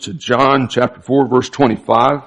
to John chapter 4 verse 25.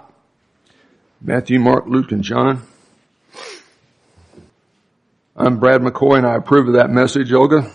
Matthew, Mark, Luke, and John. I'm Brad McCoy and I approve of that message, Olga.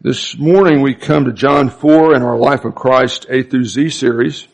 This morning we come to John 4 in our Life of Christ A through Z series.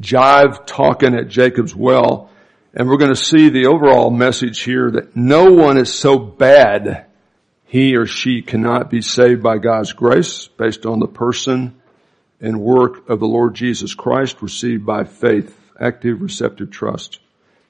Jive talking at Jacob's well. And we're going to see the overall message here that no one is so bad he or she cannot be saved by God's grace based on the person and work of the Lord Jesus Christ received by faith, active receptive trust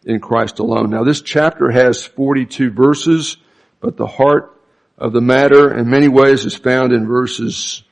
in Christ alone. Now this chapter has 42 verses, but the heart of the matter in many ways is found in verses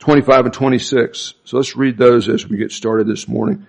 25 and 26. So let's read those as we get started this morning.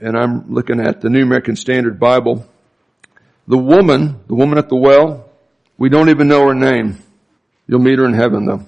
And I'm looking at the New American Standard Bible. The woman, the woman at the well, we don't even know her name. You'll meet her in heaven though.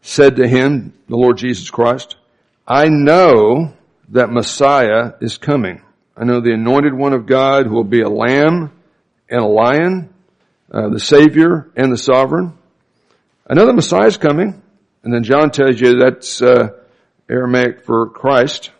Said to him, the Lord Jesus Christ, I know that Messiah is coming. I know the anointed one of God who will be a lamb and a lion, uh, the savior and the sovereign. I know the Messiah is coming. And then John tells you that's, uh, Aramaic for Christ,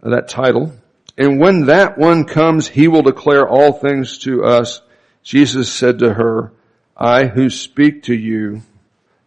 uh, that title. And when that one comes, he will declare all things to us. Jesus said to her, I who speak to you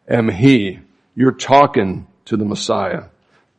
am he. You're talking to the Messiah,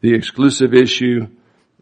the exclusive issue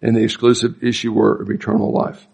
and the exclusive issuer of eternal life.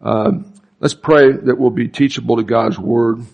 Um, let's pray that we'll be teachable to God's word. You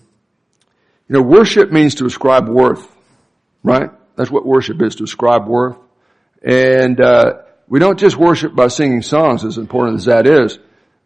know, worship means to ascribe worth, right? That's what worship is, to ascribe worth. And uh, we don't just worship by singing songs, as important as that is.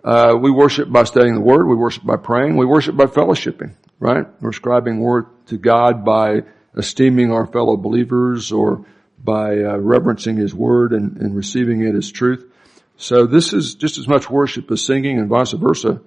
Uh, we worship by studying the Word. We worship by praying. We worship by fellowshipping right? We're ascribing worth to God by esteeming our fellow believers or by uh, reverencing His Word and, and, receiving it as truth. So this is just as much worship as singing and vice versa.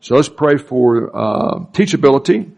So let's pray for uh, teachability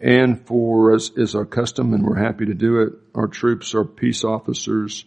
and for, as is our custom, and we're happy to do it, our troops, our peace officers,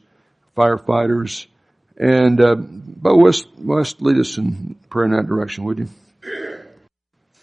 firefighters, and uh, Bo West, West, lead us in prayer in that direction, would you?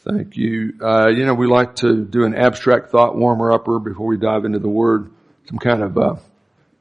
Thank you. Uh, you know, we like to do an abstract thought warmer upper before we dive into the word. Some kind of uh,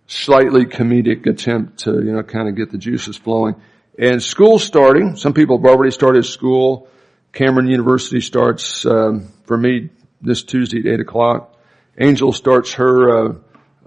slightly comedic attempt to, you know, kind of get the juices flowing. And school starting. Some people have already started school. Cameron University starts um, for me this Tuesday at eight o'clock. Angel starts her uh,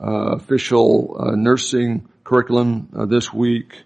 uh official uh, nursing curriculum uh, this week.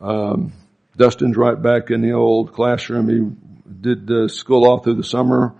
Um, Dustin's right back in the old classroom. Did uh, school all through the summer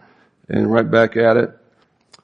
and right back at it.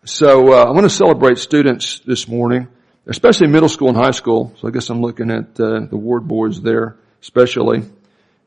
So uh, I want to celebrate students this morning, especially middle school and high school. So I guess I'm looking at uh, the ward boys there, especially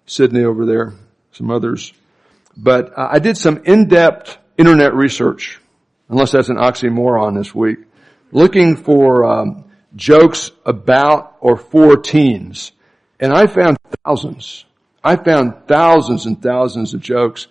Sydney over there, some others. But I did some in-depth internet research, unless that's an oxymoron this week, looking for um, jokes about or for teens, and I found thousands. I found thousands and thousands of jokes,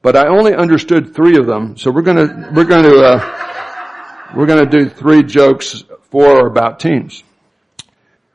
but I only understood three of them. So we're gonna, we're gonna, uh, we're gonna do three jokes for or about teams.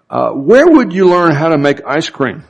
Uh, where would you learn how to make ice cream?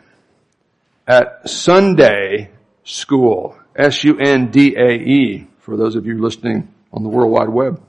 At Sunday School. S-U-N-D-A-E for those of you listening on the World Wide Web.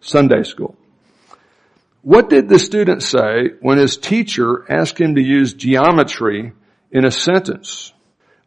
Sunday School. What did the student say when his teacher asked him to use geometry in a sentence.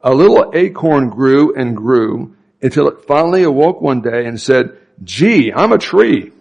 A little acorn grew and grew until it finally awoke one day and said, gee, I'm a tree.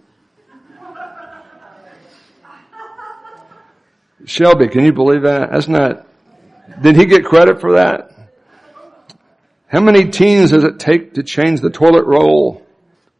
Shelby, can you believe that? That's not, did he get credit for that? How many teens does it take to change the toilet roll?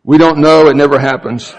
We don't know. It never happens.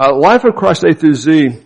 Uh, Life of Christ A through Z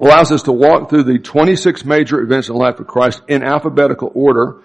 allows us to walk through the 26 major events in the life of Christ in alphabetical order.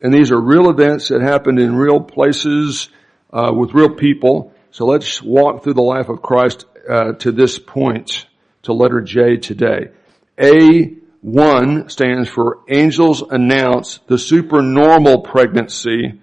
And these are real events that happened in real places, uh, with real people. So let's walk through the life of Christ, uh, to this point, to letter J today. A1 stands for angels announce the supernormal pregnancy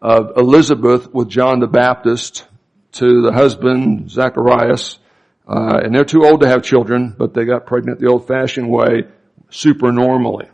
of Elizabeth with John the Baptist to the husband, Zacharias, uh, and they're too old to have children, but they got pregnant the old-fashioned way, supernormally.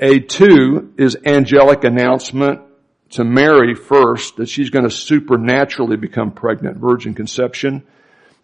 A2 is angelic announcement to Mary first that she's going to supernaturally become pregnant, virgin conception.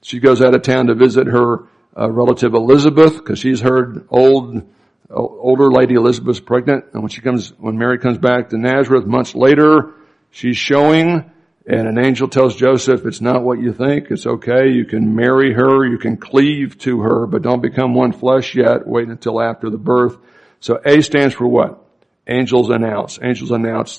She goes out of town to visit her uh, relative Elizabeth because she's heard old, older lady Elizabeth's pregnant. And when she comes, when Mary comes back to Nazareth months later, she's showing and an angel tells Joseph, it's not what you think. It's okay. You can marry her. You can cleave to her, but don't become one flesh yet. Wait until after the birth. So A stands for what? Angels announce. Angels announce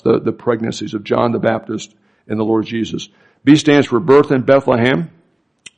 the, the pregnancies of John the Baptist and the Lord Jesus. B stands for birth in Bethlehem.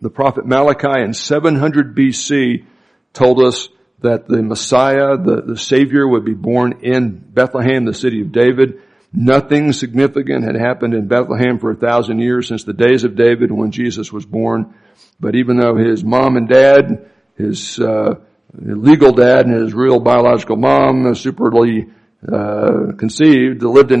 The prophet Malachi in 700 BC told us that the Messiah, the, the Savior would be born in Bethlehem, the city of David. Nothing significant had happened in Bethlehem for a thousand years since the days of David when Jesus was born. But even though his mom and dad, his uh, legal dad and his real biological mom, uh, superly uh, conceived, lived in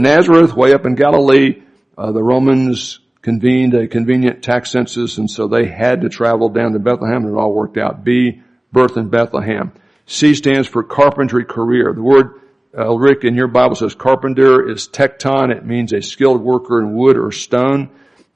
Nazareth, way up in Galilee, uh, the Romans convened a convenient tax census, and so they had to travel down to Bethlehem, and it all worked out. B, birth in Bethlehem. C stands for carpentry career. The word uh, Rick, in your Bible says carpenter is tecton. It means a skilled worker in wood or stone.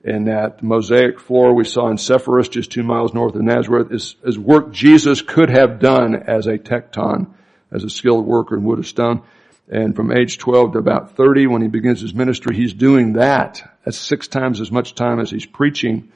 And that mosaic floor we saw in Sepphoris, just two miles north of Nazareth, is, is work Jesus could have done as a tecton, as a skilled worker in wood or stone. And from age 12 to about 30, when he begins his ministry, he's doing that. That's six times as much time as he's preaching.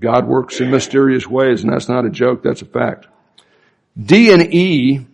God works in mysterious ways, and that's not a joke, that's a fact. D and E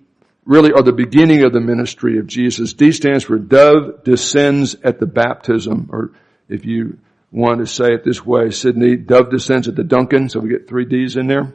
really are the beginning of the ministry of Jesus. D stands for dove descends at the baptism, or if you want to say it this way, Sydney, dove descends at the Duncan, so we get three D's in there.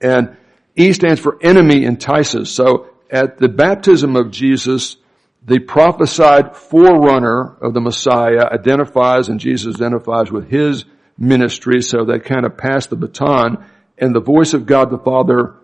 And E stands for enemy entices. So at the baptism of Jesus, the prophesied forerunner of the Messiah identifies and Jesus identifies with his ministry, so they kind of pass the baton and the voice of God the Father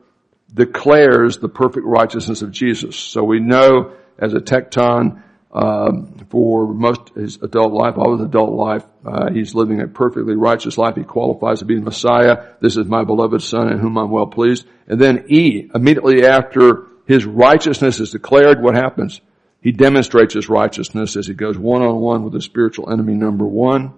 declares the perfect righteousness of Jesus. So we know as a tecton, um, for most his adult life, all his adult life, uh, he's living a perfectly righteous life. He qualifies to be the Messiah. This is my beloved Son in whom I'm well pleased. And then E, immediately after his righteousness is declared, what happens? He demonstrates his righteousness as he goes one on one with the spiritual enemy number one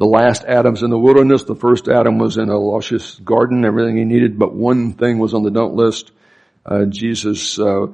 the last Adam's in the wilderness. The first Adam was in a luscious garden, everything he needed, but one thing was on the don't list. Uh, Jesus uh,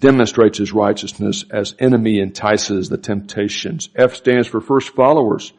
demonstrates his righteousness as enemy entices the temptations. F stands for first followers.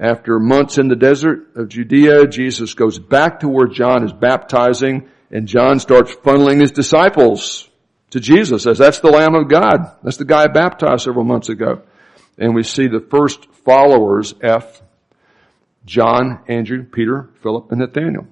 After months in the desert of Judea, Jesus goes back to where John is baptizing, and John starts funneling his disciples to Jesus as that's the Lamb of God. That's the guy I baptized several months ago. And we see the first followers, F, John, Andrew, Peter, Philip, and Nathaniel.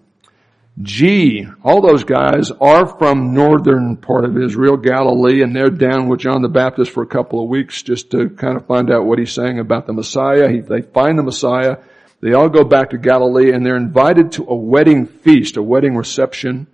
G, all those guys are from northern part of Israel, Galilee, and they're down with John the Baptist for a couple of weeks just to kind of find out what he's saying about the Messiah. He, they find the Messiah. They all go back to Galilee and they're invited to a wedding feast, a wedding reception.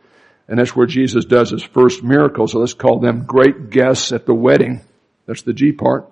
And that's where Jesus does his first miracle. So let's call them great guests at the wedding. That's the G part.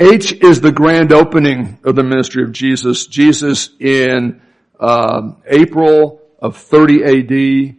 H is the grand opening of the ministry of Jesus. Jesus in um, April of 30 AD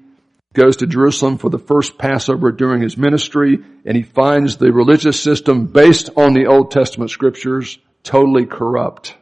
goes to Jerusalem for the first Passover during his ministry, and he finds the religious system based on the Old Testament scriptures totally corrupt.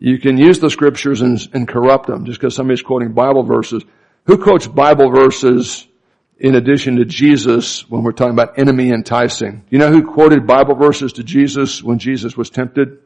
You can use the scriptures and, and corrupt them just because somebody's quoting Bible verses. Who quotes Bible verses in addition to Jesus when we're talking about enemy enticing. You know who quoted Bible verses to Jesus when Jesus was tempted?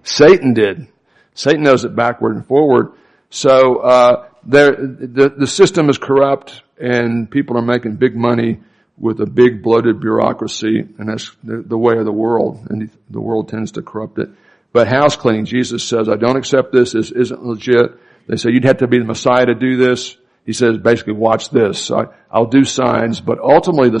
Satan did. Satan knows it backward and forward. So uh, there, the, the system is corrupt, and people are making big money with a big bloated bureaucracy, and that's the, the way of the world, and the world tends to corrupt it. But house cleaning, Jesus says, I don't accept this. This isn't legit. They say you'd have to be the Messiah to do this. He says basically, watch this. I, I'll do signs, but ultimately the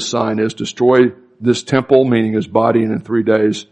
sign is destroy this temple, meaning his body, and in three days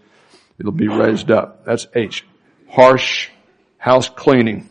it'll be raised up. That's H. Harsh house cleaning.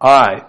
I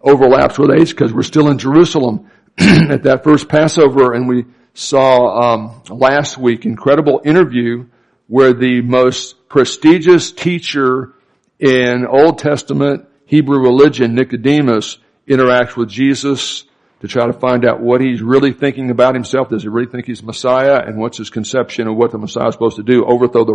overlaps with H because we're still in Jerusalem at that first Passover and we saw um, last week incredible interview where the most prestigious teacher in Old Testament Hebrew religion, Nicodemus, interacts with Jesus to try to find out what he's really thinking about himself. Does he really think he's Messiah? And what's his conception of what the Messiah is supposed to do? Overthrow the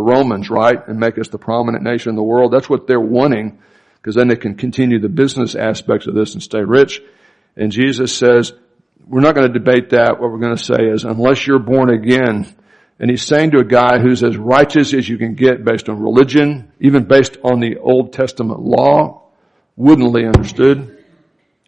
Romans, right? And make us the prominent nation in the world. That's what they're wanting. because then they can continue the business aspects of this and stay rich. And Jesus says, we're not going to debate that. What we're going to say is, unless you're born again, and he's saying to a guy who's as righteous as you can get based on religion, even based on the Old Testament law, woodenly understood.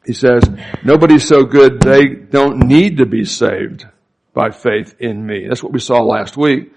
He says, nobody's so good they don't need to be saved by faith in me. That's what we saw last week.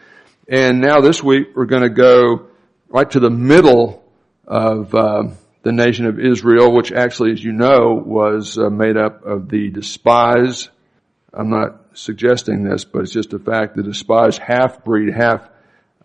And now this week we're going to go right to the middle of uh, the nation of Israel, which actually, as you know, was uh, made up of the despised. I'm not suggesting this, but it's just a fact. The despised half-breed, half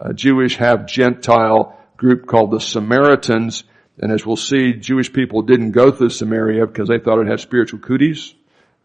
uh, Jewish, half Gentile group called the Samaritans. And as we'll see, Jewish people didn't go through Samaria because they thought it had spiritual cooties.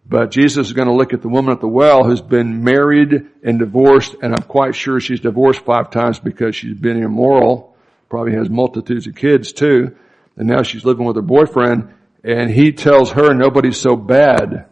But Jesus is going to look at the woman at the well who's been married and divorced, and I'm quite sure she's divorced five times because she's been immoral. Probably has multitudes of kids too. And now she's living with her boyfriend, and he tells her nobody's so bad.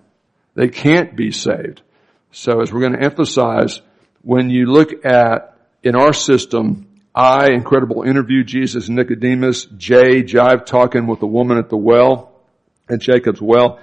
They can't be saved. So as we're going to emphasize, when you look at, in our system, I, incredible interview, Jesus Nicodemus, Jay, jive talking with the woman at the well, at Jacob's well,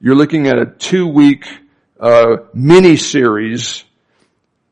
you're looking at a two week uh, mini series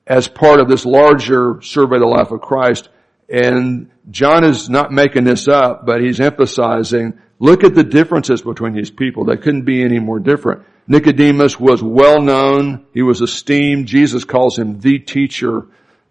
as part of this larger survey of the life of Christ. And John is not making this up, but he's emphasizing, look at the differences between these people. They couldn't be any more different. Nicodemus was well known. He was esteemed. Jesus calls him the teacher.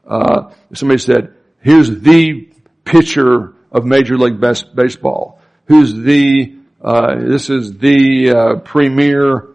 Uh, somebody said, here's the pitcher of Major League Baseball. Who's the uh, this is the uh, premier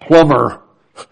plumber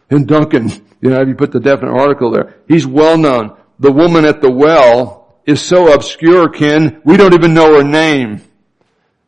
in Duncan. You know, if you put the definite article there, he's well known. The woman at the well is so obscure, Ken. We don't even know her name.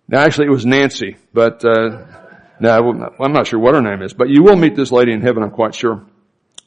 Now, actually, it was Nancy, but uh, no, I'm not sure what her name is. But you will meet this lady in heaven, I'm quite sure.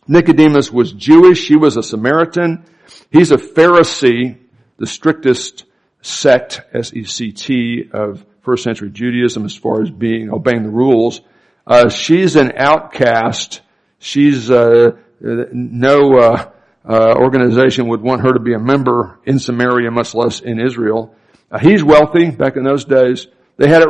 Nicodemus was Jewish. She was a Samaritan. He's a Pharisee, the strictest sect, S-E-C-T, of first century Judaism as far as being, obeying the rules. Uh, she's an outcast. She's, uh, no, uh, uh, organization would want her to be a member in Samaria, much less in Israel. Uh, he's wealthy back in those days. They had it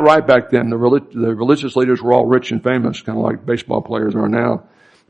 right back then. The, relig- the religious leaders were all rich and famous, kind of like baseball players are now.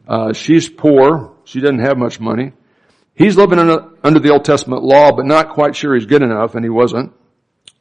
Uh, she's poor. She doesn't have much money. He's living under, the Old Testament law, but not quite sure he's good enough, and he wasn't.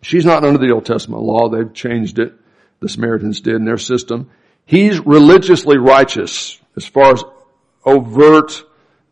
She's not under the Old Testament law. They've changed it. The Samaritans did in their system. He's religiously righteous as far as overt,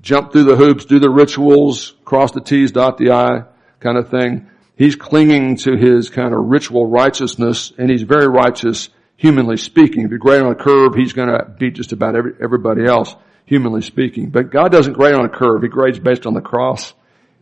jump through the hoops, do the rituals, cross the T's, dot the I kind of thing. He's clinging to his kind of ritual righteousness and he's very righteous humanly speaking. If you grade on a curve, he's going to beat just about every, everybody else, humanly speaking. But God doesn't grade on a curve. He grades based on the cross.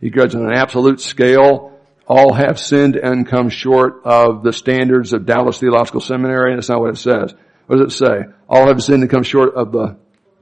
He grades on an absolute scale all have sinned and come short of the standards of Dallas Theological Seminary. That's not what it says. What does it say? All have sinned and come short of the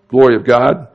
glory of God.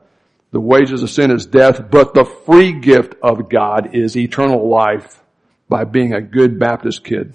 The wages of sin is death, but the free gift of God is eternal life by being a good Baptist kid.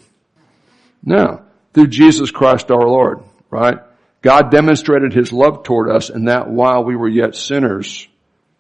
Now, through Jesus Christ our Lord, right? God demonstrated his love toward us in that while we were yet sinners,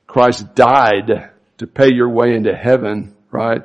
Christ died to pay your way into heaven, right?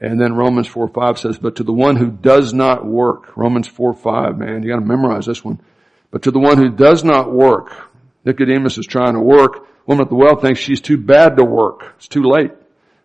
And then Romans 4, 5 says, but to the one who does not work, Romans 4, 5, man, you gotta memorize this one. But to the one who does not work, Nicodemus is trying to work. Woman at the well thinks she's too bad to work. It's too late.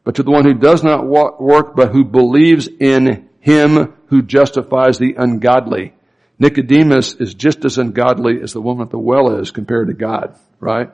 But to the one who does not work, but who believes in him who justifies the ungodly. Nicodemus is just as ungodly as the woman at the well is compared to God, right?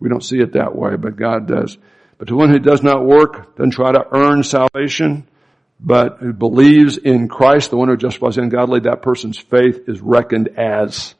We don't see it that way, but God does. But to one who does not work, doesn't try to earn salvation, but who believes in Christ, the one who justifies ungodly, that person's faith is reckoned as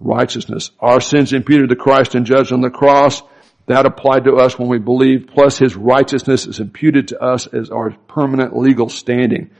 righteousness. Our sins imputed to Christ and judged on the cross, that applied to us when we believe, plus his righteousness is imputed to us as our permanent legal standing.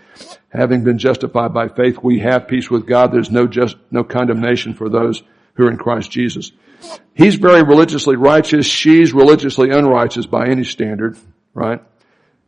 Having been justified by faith, we have peace with God. There's no just, no condemnation for those who are in Christ Jesus. He's very religiously righteous. She's religiously unrighteous by any standard, right?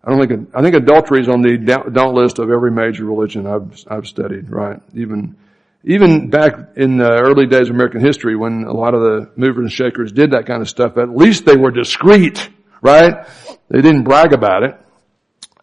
I don't think, I think adultery is on the don't list of every major religion I've, I've studied, right? Even, even back in the early days of American history when a lot of the movers and shakers did that kind of stuff, at least they were discreet, right? They didn't brag about it.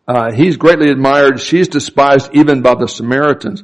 Uh, he's greatly admired. She's despised even by the Samaritans.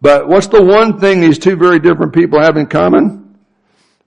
But what's the one thing these two very different people have in common?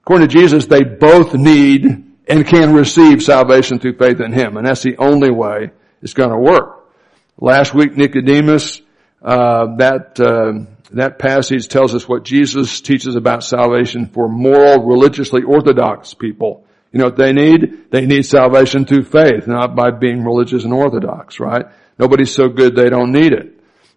According to Jesus, they both need and can receive salvation through faith in Him. And that's the only way it's going to work. Last week, Nicodemus, uh, that, uh, that passage tells us what Jesus teaches about salvation for moral, religiously orthodox people. You know what they need? They need salvation through faith, not by being religious and orthodox, right? Nobody's so good they don't need it.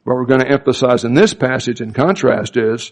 What we're going to emphasize in this passage in contrast is,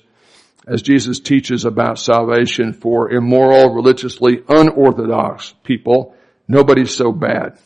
as Jesus teaches about salvation for immoral, religiously unorthodox people, nobody's so bad.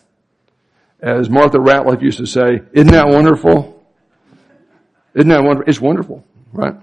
As Martha Ratliff used to say, isn't that wonderful? Isn't that wonderful? It's wonderful, right?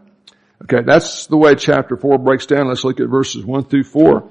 Okay, that's the way chapter 4 breaks down. Let's look at verses 1 through 4.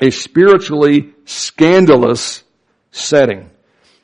A spiritually scandalous setting.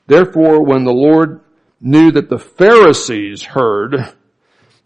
Therefore, when the Lord knew that the Pharisees heard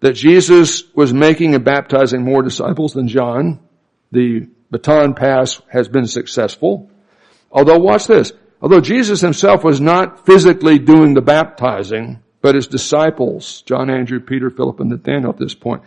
that Jesus was making and baptizing more disciples than John, the baton pass has been successful. Although watch this, although Jesus himself was not physically doing the baptizing, but his disciples, John, Andrew, Peter, Philip, and Nathaniel at this point.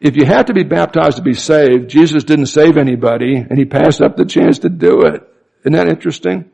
If you have to be baptized to be saved, Jesus didn't save anybody and he passed up the chance to do it. Isn't that interesting?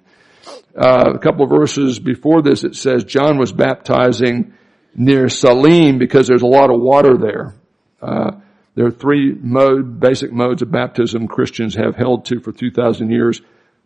Uh, a couple of verses before this it says John was baptizing near Salim because there's a lot of water there. Uh, there are three mode, basic modes of baptism Christians have held to for 2,000 years,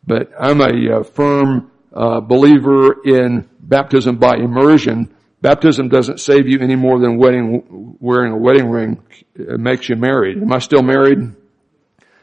but I'm a uh, firm uh, believer in baptism by immersion. Baptism doesn't save you any more than wedding, wearing a wedding ring makes you married. Am I still married?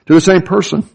To the same person.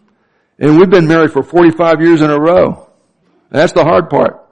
And we've been married for 45 years in a row. That's the hard part.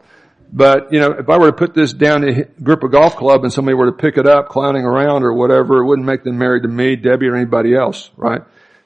But, you know, if I were to put this down to a group of golf club and somebody were to pick it up clowning around or whatever, it wouldn't make them married to me, Debbie, or anybody else, right?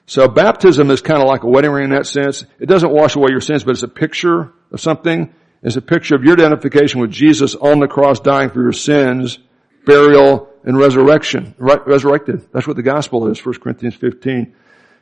So baptism is kind of like a wedding ring in that sense. It doesn't wash away your sins, but it's a picture of something. It's a picture of your identification with Jesus on the cross dying for your sins, burial, and resurrection. resurrected. That's what the gospel is, 1 Corinthians 15,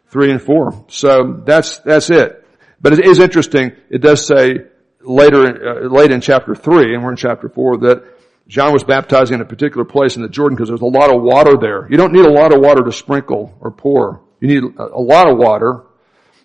3 and 4. So that's, that's it. But it is interesting. It does say later, uh, late in chapter three, and we're in chapter four, that John was baptizing in a particular place in the Jordan because there's a lot of water there. You don't need a lot of water to sprinkle or pour. You need a, a lot of water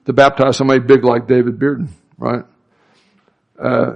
to baptize somebody big like David Bearden, right? Uh,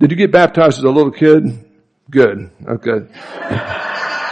did you get baptized as a little kid? Good. Okay.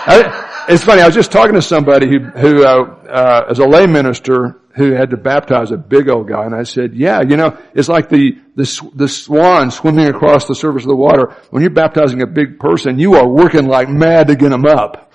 I, it's funny. I was just talking to somebody who, who uh, uh, as a lay minister, who had to baptize a big old guy. And I said, yeah, you know, it's like the, the, the swan swimming across the surface of the water. When you're baptizing a big person, you are working like mad to get them up.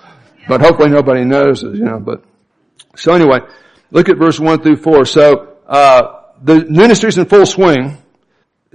But hopefully nobody notices, you know, but, so anyway, look at verse one through four. So, uh, the ministry's in full swing.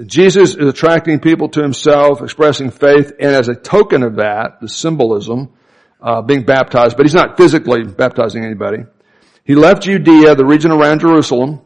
Jesus is attracting people to himself, expressing faith, and as a token of that, the symbolism, uh, being baptized, but he's not physically baptizing anybody. He left Judea, the region around Jerusalem,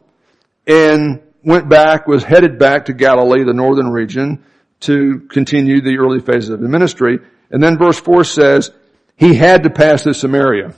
and went back, was headed back to Galilee, the northern region, to continue the early phases of the ministry. And then verse 4 says, he had to pass through Samaria.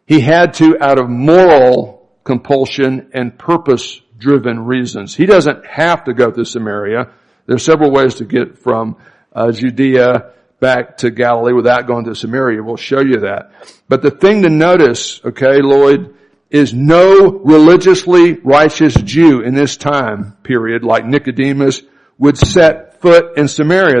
He had to out of moral compulsion and purpose driven reasons. He doesn't have to go through Samaria. There's several ways to get from uh, Judea back to Galilee without going to Samaria. We'll show you that. But the thing to notice, okay, Lloyd, is no religiously righteous Jew in this time period, like Nicodemus, would set foot in Samaria.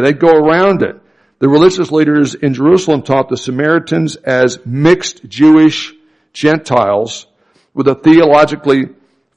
They'd go around it. The religious leaders in Jerusalem taught the Samaritans as mixed Jewish Gentiles with a theologically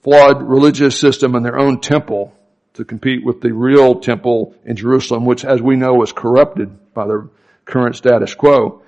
flawed religious system and their own temple to compete with the real temple in Jerusalem, which as we know was corrupted by the current status quo.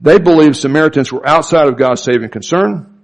They believed Samaritans were outside of God's saving concern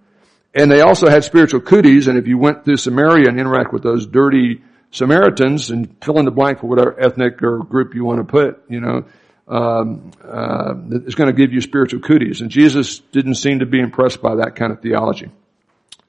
and they also had spiritual cooties, and if you went through Samaria and interact with those dirty Samaritans and fill in the blank for whatever ethnic or group you want to put, you know, um, uh, it's going to give you spiritual cooties. And Jesus didn't seem to be impressed by that kind of theology.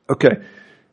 Okay.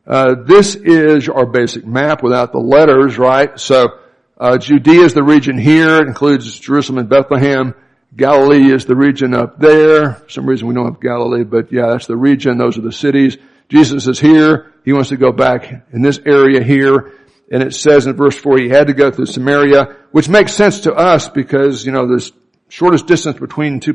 Uh, this is our basic map without the letters, right? So, uh, Judea is the region here. It includes Jerusalem and Bethlehem. Galilee is the region up there. For some reason we don't have Galilee, but yeah, that's the region. Those are the cities. Jesus is here. He wants to go back in this area here. And it says in verse 4, he had to go through Samaria, which makes sense to us because, you know, the shortest distance between two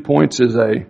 points is a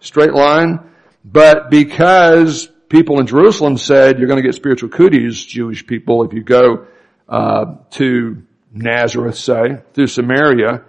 straight line. But because people in Jerusalem said you're going to get spiritual cooties, Jewish people, if you go uh, to Nazareth, say, through Samaria,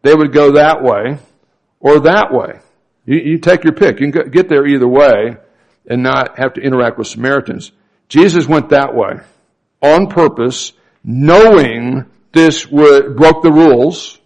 they would go that way or that way. You, you take your pick. You can get there either way and not have to interact with Samaritans. Jesus went that way on purpose, knowing this would, broke the rules,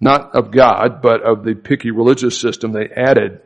not of God, but of the picky religious system. They added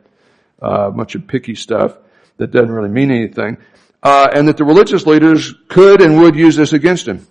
uh, a bunch of picky stuff that doesn't really mean anything. Uh, and that the religious leaders could and would use this against him.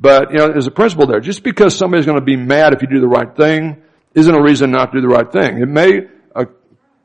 But, you know, there's a principle there. Just because somebody's going to be mad if you do the right thing isn't a reason not to do the right thing. It may uh,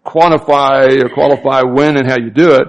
quantify or qualify when and how you do it,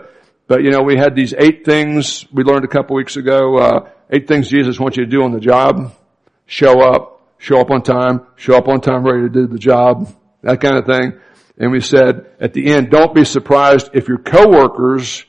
but you know, we had these eight things we learned a couple weeks ago, uh, eight things Jesus wants you to do on the job. Show up, show up on time, show up on time ready to do the job, that kind of thing. And we said at the end, don't be surprised if your coworkers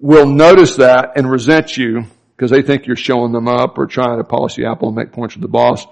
will notice that and resent you because they think you're showing them up or trying to polish the apple and make points with the boss.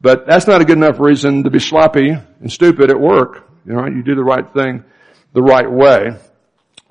But that's not a good enough reason to be sloppy and stupid at work. You know, you do the right thing the right way.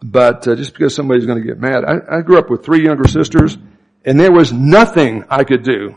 But uh, just because somebody's going to get mad, I, I grew up with three younger sisters, and there was nothing I could do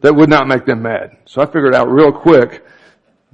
that would not make them mad. So I figured out real quick.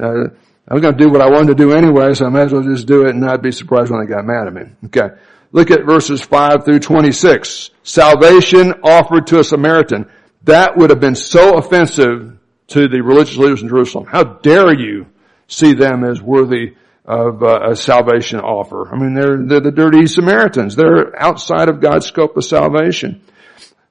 Uh, I was going to do what I wanted to do anyway, so I might as well just do it and not be surprised when they got mad at me. Okay. Look at verses 5 through 26. Salvation offered to a Samaritan. That would have been so offensive to the religious leaders in Jerusalem. How dare you see them as worthy of uh, a salvation offer? I mean, they're, they're the dirty Samaritans. They're outside of God's scope of salvation.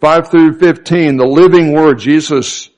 5 through 15, the living word, Jesus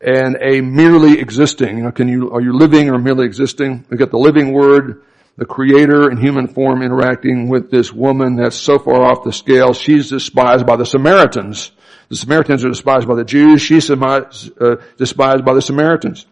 and a merely existing. You know, can you, are you living or merely existing? We got the living word, the creator in human form interacting with this woman that's so far off the scale. She's despised by the Samaritans. The Samaritans are despised by the Jews. She's uh, despised by the Samaritans.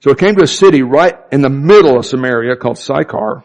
So it came to a city right in the middle of Samaria called Sychar,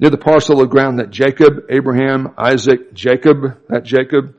near the parcel of ground that Jacob, Abraham, Isaac, Jacob, that Jacob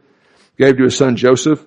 gave to his son Joseph.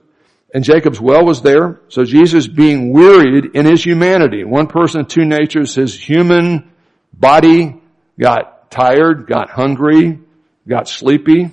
And Jacob's well was there. So Jesus being wearied in his humanity, one person, two natures, his human body got tired, got hungry, got sleepy.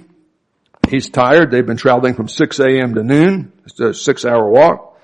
He's tired. They've been traveling from 6 a.m. to noon. It's a six hour walk.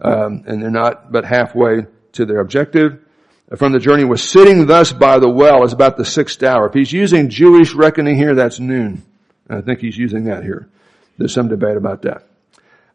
Um, and they're not but halfway to their objective. From the journey was sitting thus by the well. is about the sixth hour. If he's using Jewish reckoning here, that's noon. I think he's using that here. There's some debate about that.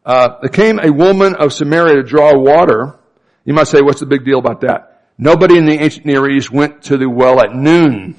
Uh, there came a woman of Samaria to draw water. You might say, what's the big deal about that? Nobody in the ancient Near East went to the well at noon.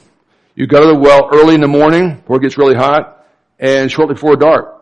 You go to the well early in the morning before it gets really hot and shortly before dark.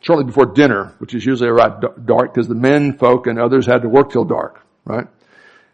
Shortly before dinner, which is usually around dark because the men folk and others had to work till dark, right?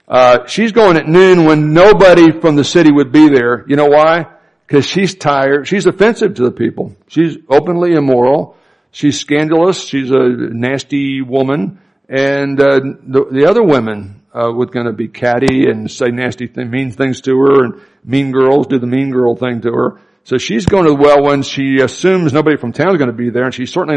Uh, she's going at noon when nobody from the city would be there. You know why? Because she's tired. She's offensive to the people. She's openly immoral. She's scandalous. She's a nasty woman. And uh, the, the, other women uh, were going to be catty and say nasty, th- mean things to her, and mean girls do the mean girl thing to her. So she's going to the well when she assumes nobody from town is going to be there, and she's certainly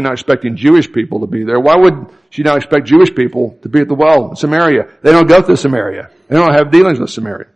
not expecting Jewish people to be there. Why would she not expect Jewish people to be at the well in Samaria? They don't go to Samaria. They don't have dealings with Samaria.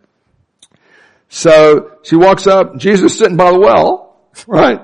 So she walks up, Jesus sitting by the well, right?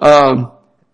Um,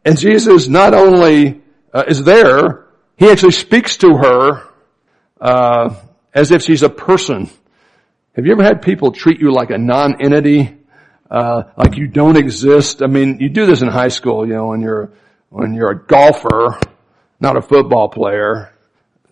and Jesus not only uh, is there, he actually speaks to her uh, as if she's a person. Have you ever had people treat you like a non-entity? uh, like you don't exist. I mean, you do this in high school, you know, when you're, when you're a golfer, not a football player.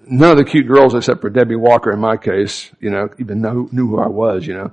None of the cute girls except for Debbie Walker in my case, you know, even know, knew who I was, you know.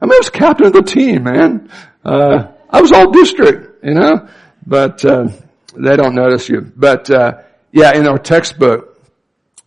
I mean, I was captain of the team, man. Uh, I was all district, you know, but, uh, they don't notice you. But, uh, yeah, in our textbook,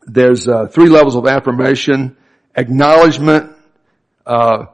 there's, uh, three levels of affirmation, acknowledgement, uh,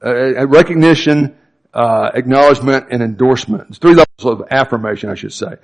recognition, uh, acknowledgement and endorsement. It's three levels of affirmation, I should say.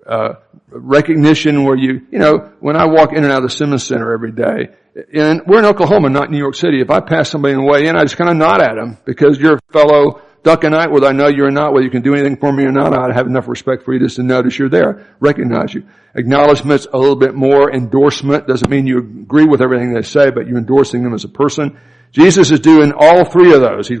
Uh, recognition where you, you know, when I walk in and out of the Simmons Center every day, and we're in Oklahoma, not New York City. If I pass somebody on the way in, I just kind of nod at them because you're a fellow Duncanite, whether I know you or not, whether you can do anything for me or not, I have enough respect for you just to notice you're there, recognize you. Acknowledgement's a little bit more. Endorsement doesn't mean you agree with everything they say, but you're endorsing them as a person. Jesus is doing all three of those. He's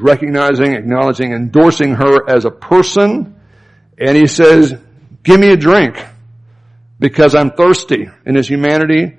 recognizing, acknowledging, endorsing her as a person. And he says, give me a drink because I'm thirsty. In his humanity,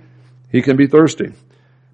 he can be thirsty.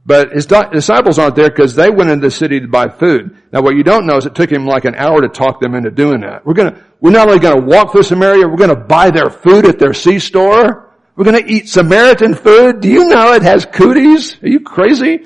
But his disciples aren't there because they went into the city to buy food. Now what you don't know is it took him like an hour to talk them into doing that. We're gonna, we're not only gonna walk through Samaria, we're gonna buy their food at their C-store. We're gonna eat Samaritan food. Do you know it has cooties? Are you crazy?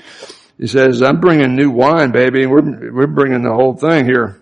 He says, I'm bringing new wine, baby. We're, we're bringing the whole thing here.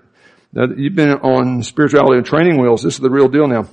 Now, you've been on spirituality and training wheels. This is the real deal now.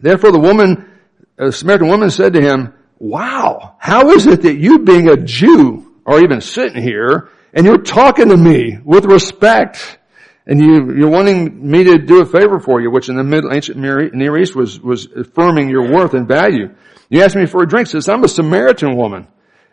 Therefore the woman, a Samaritan woman said to him, wow, how is it that you being a Jew are even sitting here and you're talking to me with respect and you, you're wanting me to do a favor for you, which in the Middle Ancient Near East was, was affirming your worth and value. You asked me for a drink, says, I'm a Samaritan woman.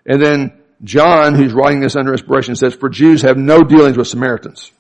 And then John, who's writing this under inspiration, says, for Jews have no dealings with Samaritans.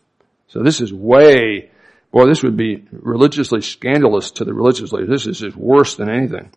So this is way, boy, this would be religiously scandalous to the religious leaders. This is worse than anything.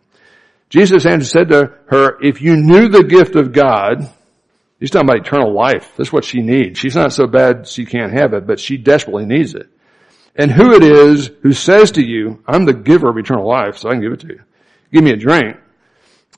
Jesus answered, said to her, if you knew the gift of God, he's talking about eternal life. That's what she needs. She's not so bad she can't have it, but she desperately needs it. And who it is who says to you, I'm the giver of eternal life, so I can give it to you. Give me a drink.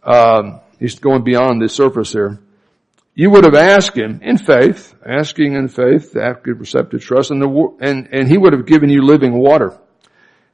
Um, he's going beyond the surface here. You would have asked him in faith, asking in faith, active receptive trust, and, the, and, and he would have given you living water.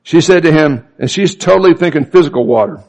She said to him, and she's totally thinking physical water.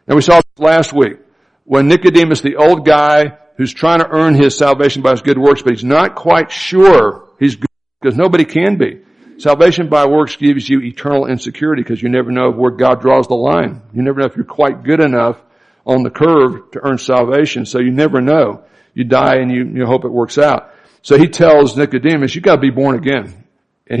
And we saw this last week when Nicodemus, the old guy who's trying to earn his salvation by his good works, but he's not quite sure he's good because nobody can be. Salvation by works gives you eternal insecurity because you never know where God draws the line. You never know if you're quite good enough on the curve to earn salvation. So you never know. You die and you, you hope it works out. So he tells Nicodemus, you gotta be born again. And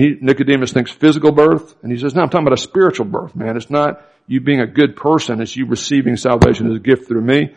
he, Nicodemus thinks physical birth. And he says, no, I'm talking about a spiritual birth, man. It's not you being a good person. It's you receiving salvation as a gift through me.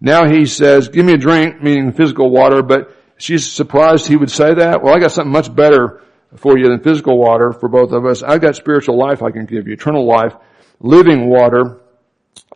Now he says, give me a drink, meaning physical water, but she's surprised he would say that. Well, I got something much better for you than physical water for both of us. I've got spiritual life I can give you, eternal life, living water.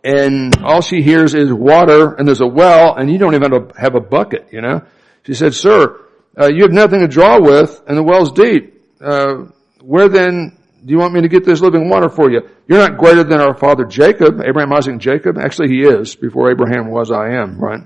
And all she hears is water and there's a well and you don't even have a, bucket, you know. She said, sir, uh, you have nothing to draw with and the well's deep uh, where then do you want me to get this living water for you? You're not greater than our father Jacob, Abraham, Isaac, and Jacob. Actually, he is. Before Abraham was, I am, right?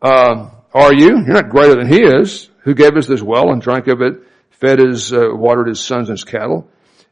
Um, are you? You're not greater than he is, who gave us this well and drank of it, fed his, uh, watered his sons and his cattle.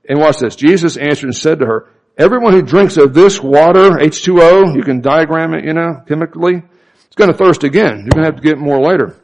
And watch this. Jesus answered and said to her, everyone who drinks of this water, H2O, you can diagram it, you know, chemically, it's going to thirst again. You're going to have to get more later.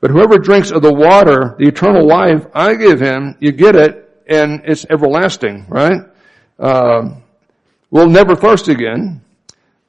But whoever drinks of the water, the eternal life I give him, you get it, and it's everlasting, right? Uh, will never thirst again.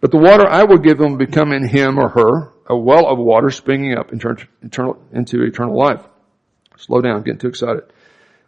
But the water I will give will become in him or her a well of water springing up into eternal life. Slow down, getting too excited.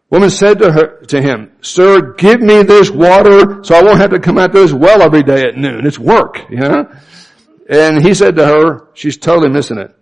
Woman said to her, to him, sir, give me this water so I won't have to come out to this well every day at noon. It's work, you know? And he said to her, she's totally missing it.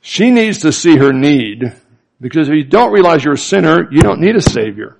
She needs to see her need because if you don't realize you're a sinner, you don't need a savior.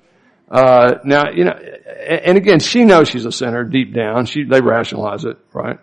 Uh, now, you know, and again, she knows she's a sinner deep down. She, they rationalize it, right?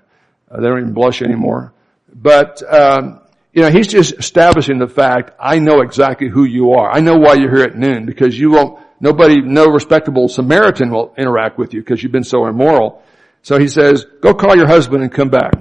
Uh, they don't even blush anymore. But, um, you know, he's just establishing the fact, I know exactly who you are. I know why you're here at noon because you won't, nobody, no respectable Samaritan will interact with you because you've been so immoral. So he says, go call your husband and come back.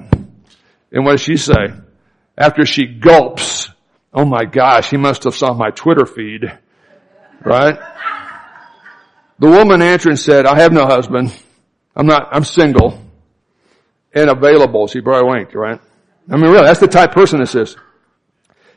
And what does she say? after she gulps, oh my gosh, he must have saw my Twitter feed. Right? The woman answered and said, I have no husband. I'm not, I'm single and available. She probably winked, right? I mean, really, that's the type person this is.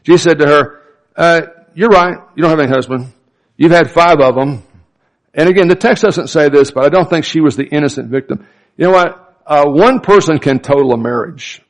Jesus said to her, uh, you're right. You don't have any husband. You've had five of them. And again, the text doesn't say this, but I don't think she was the innocent victim. You know what? Uh, one person can total a marriage.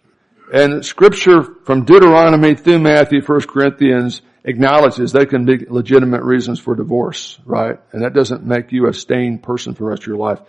And scripture from Deuteronomy through Matthew, 1 Corinthians acknowledges there can be legitimate reasons for divorce, right? And that doesn't make you a stained person for the rest of your life.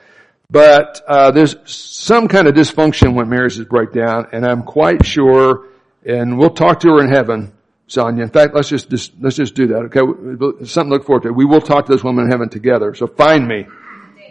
But uh, there's some kind of dysfunction when marriages break down, and I'm quite sure, and we'll talk to her in heaven, Sonia. In fact, let's just, just let's just do that. Okay, something to look forward to. We will talk to this woman in heaven together. So find me.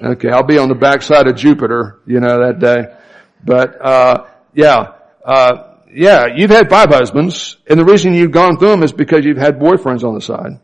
Okay, I'll be on the backside of Jupiter, you know, that day. But uh, yeah, uh, yeah, you've had five husbands, and the reason you've gone through them is because you've had boyfriends on the side.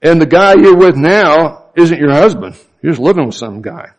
And the guy you're with now isn't your husband. You're just living with some guy.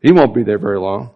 He won't be there very long.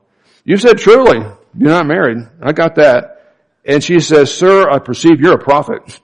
You said, truly, you're not married. I got that. And she says, sir, I perceive you're a prophet.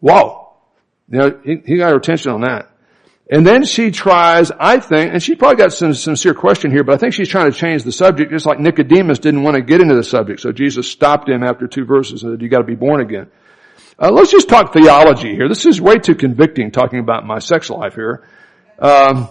Whoa. You know, he, he got her attention on that. And then she tries, I think, and she probably got some sincere question here, but I think she's trying to change the subject just like Nicodemus didn't want to get into the subject. So Jesus stopped him after two verses and said, you gotta be born again. Uh, let's just talk theology here. This is way too convicting talking about my sex life here. Um,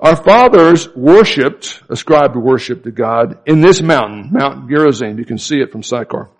our fathers worshipped, ascribed worship to God in this mountain, Mount Gerizim. You can see it from Sychar.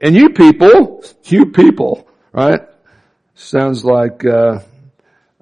And you people, you people, right? Sounds like, uh,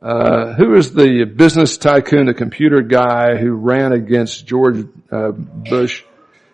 uh, who is the business tycoon, the computer guy who ran against George uh, Bush?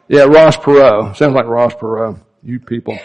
Yeah, Ross Perot. Sounds like Ross Perot. You people.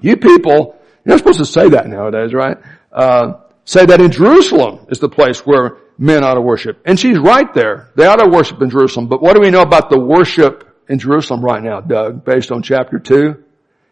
You people, you're not supposed to say that nowadays, right? Uh, say that in Jerusalem is the place where men ought to worship. And she's right there. They ought to worship in Jerusalem. But what do we know about the worship in Jerusalem right now, Doug, based on chapter 2?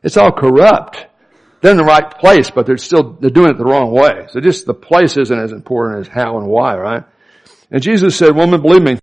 It's all corrupt. They're in the right place, but they're still, they're doing it the wrong way. So just the place isn't as important as how and why, right? And Jesus said, woman, believe me,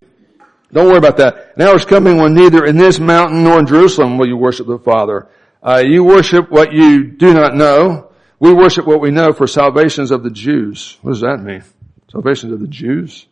don't worry about that. Now is coming when neither in this mountain nor in Jerusalem will you worship the Father. Uh, you worship what you do not know. We worship what we know for salvations of the Jews. What does that mean? Salvations of the Jews?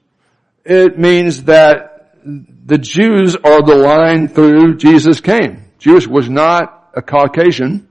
It means that the Jews are the line through Jesus came. Jewish was not a Caucasian.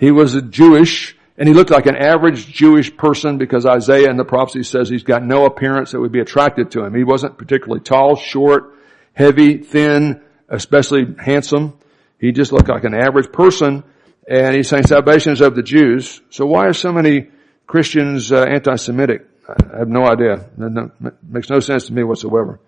He was a Jewish, and he looked like an average Jewish person because Isaiah in the prophecy says he's got no appearance that would be attracted to him. He wasn't particularly tall, short, heavy, thin, especially handsome. He just looked like an average person, and he's saying salvation is of the Jews. So why are so many Christians uh, anti-Semitic? I have no idea. It makes no sense to me whatsoever.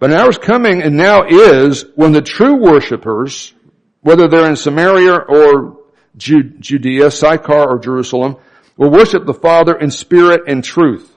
But an hour is coming and now is when the true worshipers, whether they're in Samaria or Judea, Sychar, or Jerusalem, will worship the Father in spirit and truth.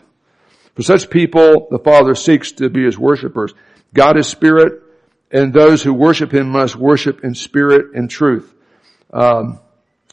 For such people, the Father seeks to be his worshipers. God is spirit, and those who worship him must worship in spirit and truth. Um,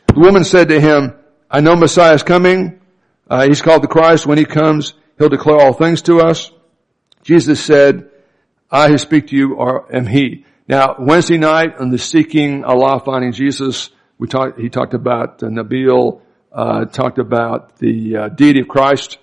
the woman said to him, I know Messiah is coming. Uh, he's called the Christ. When he comes, he'll declare all things to us. Jesus said, I who speak to you are, am he. Now, Wednesday night on the Seeking Allah Finding Jesus we talked, he talked about uh, Nabeel, uh, talked about the uh, deity of Christ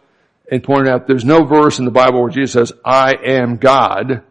and pointed out there's no verse in the Bible where Jesus says, I am God,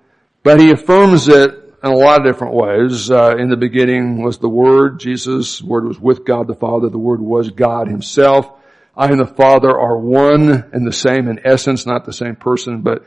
but he affirms it in a lot of different ways. Uh, in the beginning was the Word, Jesus, Word was with God the Father, the Word was God himself. I and the Father are one and the same in essence, not the same person, but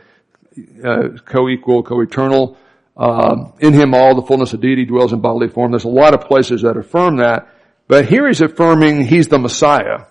uh, co-equal, co-eternal. Um, in him all the fullness of deity dwells in bodily form. There's a lot of places that affirm that. But here he's affirming he's the Messiah.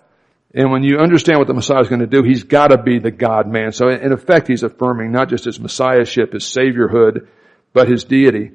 And when you understand what the Messiah is going to do, he's got to be the God man. So in effect, he's affirming not just his Messiahship, his Saviorhood, but his deity.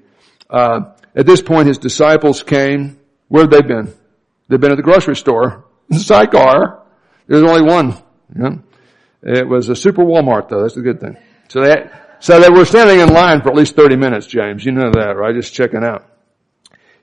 Uh, at this point, his disciples came. Where had they been? They've been at the grocery store. Sychar. There's only one. It was a super Walmart though. That's a good thing. So they, so they were standing in line for at least 30 minutes, James. You know that, right? Just checking out.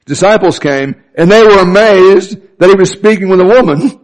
Disciples came and they were amazed that he was speaking with a woman,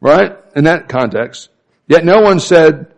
right? In that context. Yet no one said,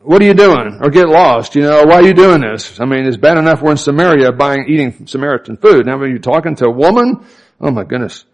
what are you doing? Or get lost, you know, why are you doing this? I mean, it's bad enough we're in Samaria buying, eating Samaritan food. Now when you're talking to a woman, oh my goodness.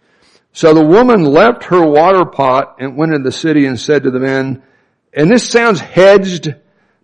So the woman left her water pot and went into the city and said to the men, and this sounds hedged,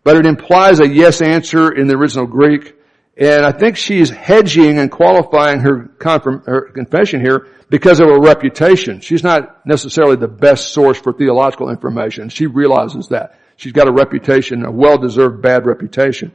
but it implies a yes answer in the original Greek. And I think she's hedging and qualifying her, confirm, her confession here because of her reputation. She's not necessarily the best source for theological information. She realizes that. She's got a reputation, a well-deserved bad reputation.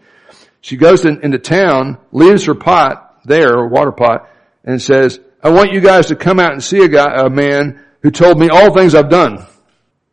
She goes in, into town, leaves her pot there, a water pot, and says, I want you guys to come out and see a guy, a man who told me all things I've done.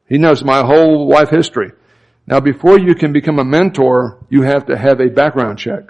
He knows my whole life history. Now before you can become a mentor, you have to have a background check.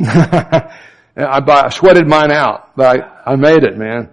I, I, sweated mine out, but I, I made it, man.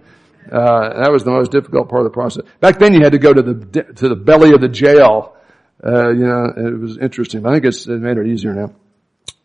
Uh, that was the most difficult part of the process. Back then you had to go to the, to the belly of the jail. Uh, you know, it was interesting. I think it's it made it easier now.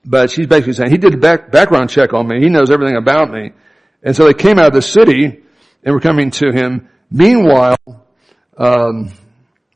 But she's basically saying, he did a back, background check on me. He knows everything about me. And so they came out of the city and were coming to him Meanwhile, um,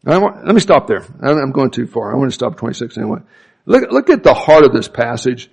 want, let me stop there. I'm going too far. I want to stop 26 anyway. Look, look at the heart of this passage.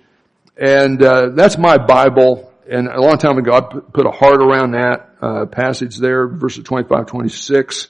And, uh, that's my Bible. And a long time ago, I put a heart around that, uh, passage there, verses 25, 26.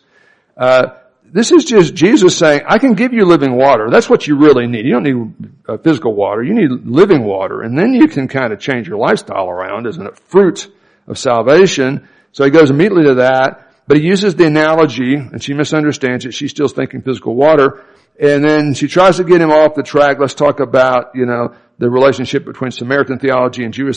Uh, this is just Jesus saying, I can give you living water. That's what you really need. You don't need uh, physical water. You need living water. And then you can kind of change your lifestyle around, isn't it? Fruit of salvation. So he goes immediately to that. But he uses the analogy, and she misunderstands it. She's still thinking physical water. And then she tries to get him off the track. Let's talk about, you know, the relationship between Samaritan theology and Jewish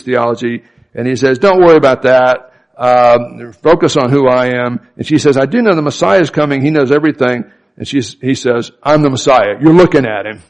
theology. And he says, don't worry about that. Um, focus on who I am. And she says, I do know the Messiah is coming. He knows everything. And she's, he says, I'm the Messiah. You're looking at him.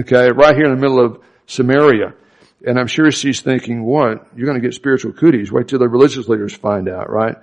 Okay, right here in the middle of Samaria. And I'm sure she's thinking, what? You're going to get spiritual cooties. Wait till the religious leaders find out, right?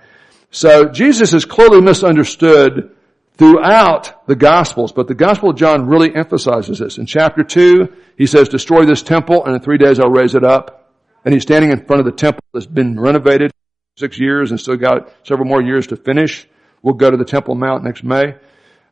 So Jesus is clearly misunderstood throughout the Gospels, but the Gospel of John really emphasizes this. In chapter 2, he says, destroy this temple and in three days I'll raise it up. And he's standing in front of the temple that's been renovated six years and still got several more years to finish. We'll go to the Temple Mount next May.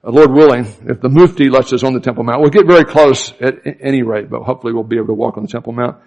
Uh, Lord willing, if the Mufti lets us on the Temple Mount, we'll get very close at any rate, but hopefully we'll be able to walk on the Temple Mount.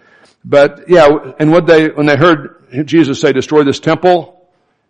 But yeah, and what they, when they heard Jesus say, destroy this temple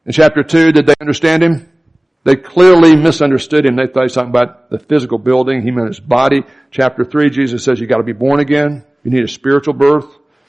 in chapter two, did they understand him? They clearly misunderstood him. They thought he was talking about the physical building. He meant his body. Chapter three, Jesus says you gotta be born again. You need a spiritual birth.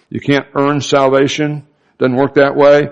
You can't earn salvation. Doesn't work that way.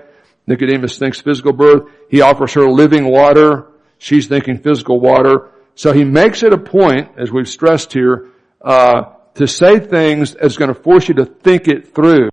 Nicodemus thinks physical birth. He offers her living water. She's thinking physical water. So he makes it a point, as we've stressed here, uh, to say things that's going to force you to think it through.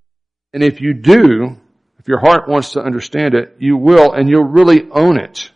And if you do, if your heart wants to understand it, you will, and you'll really own it.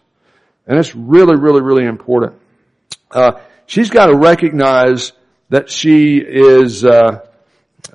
And it's really, really, really important. Uh, she's got to recognize that she is, uh,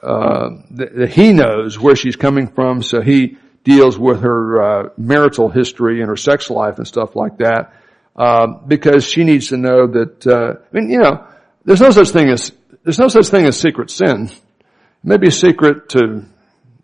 uh, that he knows where she's coming from, so he deals with her uh, marital history and her sex life and stuff like that, um, because she needs to know that. Uh, I mean, you know, there's no such thing as there's no such thing as secret sin. It may be a secret to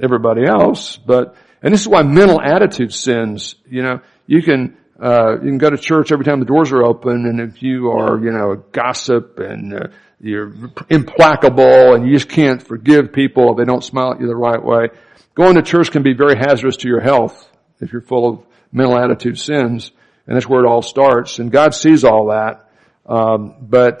everybody else, but and this is why mental attitude sins. You know, you can. Uh, you can go to church every time the doors are open, and if you are, you know, a gossip and uh, you're implacable and you just can't forgive people if they don't smile at you the right way, Going to church can be very hazardous to your health if you're full of mental attitude sins, and that's where it all starts. And God sees all that, um, but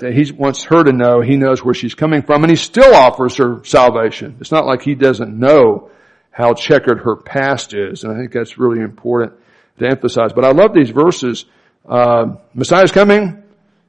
He wants her to know He knows where she's coming from, and He still offers her salvation. It's not like He doesn't know how checkered her past is, and I think that's really important to emphasize. But I love these verses. Uh, Messiah's coming.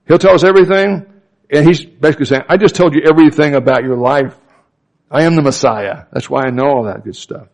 He'll tell us everything. And he's basically saying, I just told you everything about your life. I am the Messiah. That's why I know all that good stuff.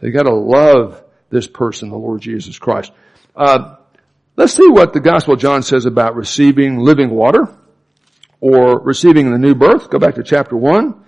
So you gotta love this person, the Lord Jesus Christ. Uh, let's see what the Gospel of John says about receiving living water or receiving the new birth. Go back to chapter one.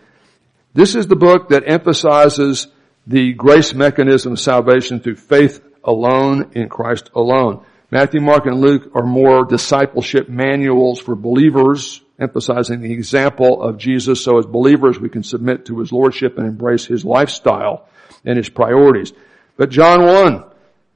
This is the book that emphasizes the grace mechanism of salvation through faith alone in Christ alone. Matthew, Mark, and Luke are more discipleship manuals for believers emphasizing the example of Jesus so as believers we can submit to his lordship and embrace his lifestyle and his priorities. But John 1,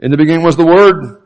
in the beginning was the Word,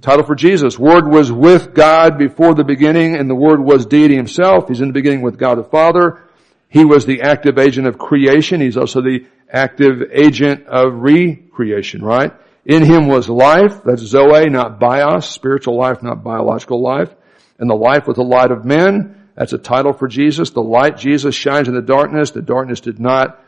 title for Jesus. Word was with God before the beginning and the Word was deity himself. He's in the beginning with God the Father. He was the active agent of creation. He's also the active agent of recreation, right? In him was life, that's Zoe, not bios, spiritual life, not biological life. And the life was the light of men. That's a title for Jesus. The light Jesus shines in the darkness. The darkness did not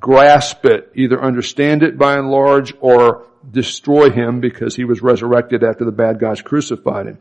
grasp it, either understand it by and large or destroy him because he was resurrected after the bad guys crucified him.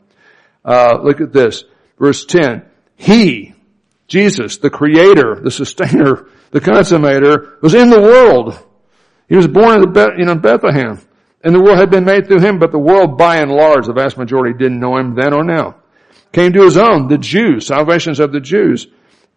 Uh, look at this. Verse 10. He, Jesus, the creator, the sustainer, the consummator, was in the world. He was born in, Bethlehem. And the world had been made through him, but the world by and large, the vast majority didn't know him then or now came to his own, the Jews, salvations of the Jews.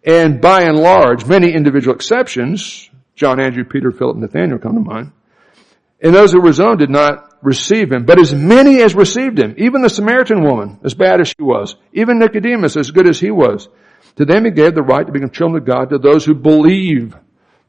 And by and large, many individual exceptions, John, Andrew, Peter, Philip, Nathaniel come to mind, and those who were his own did not receive him. But as many as received him, even the Samaritan woman, as bad as she was, even Nicodemus, as good as he was, to them he gave the right to become children of God to those who believe.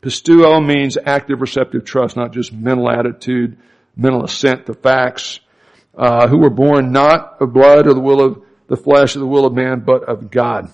Pisteuo means active receptive trust, not just mental attitude, mental assent to facts. uh, who were born not of blood or the will of the flesh or the will of man, but of God.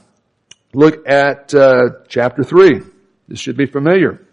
Look at uh, chapter 3. This should be familiar.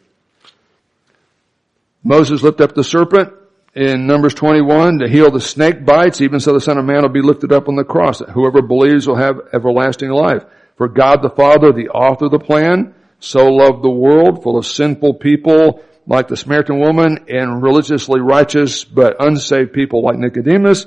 Moses lifted up the serpent in Numbers 21 to heal the snake bites, even so the Son of Man will be lifted up on the cross. Whoever believes will have everlasting life. For God the Father, the author of the plan, so loved the world full of sinful people like the Samaritan woman and religiously righteous but unsaved people like Nicodemus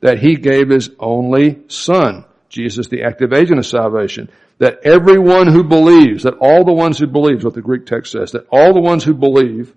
that he gave his only son, Jesus the active agent of salvation, that everyone who believes, that all the ones who believe, what the Greek text says, that all the ones who believe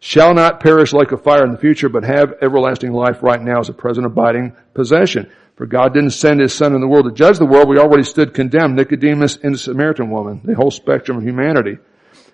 shall not perish like a fire in the future, but have everlasting life right now as a present abiding possession. For God didn't send his son in the world to judge the world. We already stood condemned, Nicodemus and the Samaritan woman, the whole spectrum of humanity,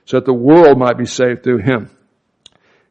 so that the world might be saved through him.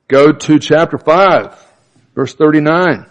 Go to chapter 5, verse 39.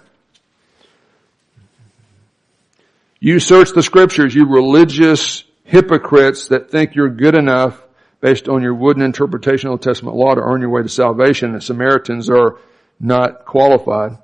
You search the scriptures, you religious hypocrites that think you're good enough based on your wooden interpretation of the Testament law to earn your way to salvation. The Samaritans are not qualified.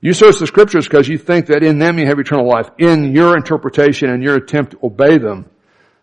You search the scriptures because you think that in them you have eternal life. In your interpretation and your attempt to obey them,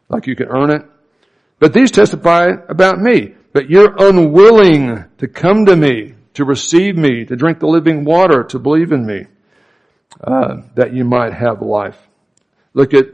like you can earn it. But these testify about me. But you're unwilling to come to me, to receive me, to drink the living water, to believe in me, uh, that you might have life. Look at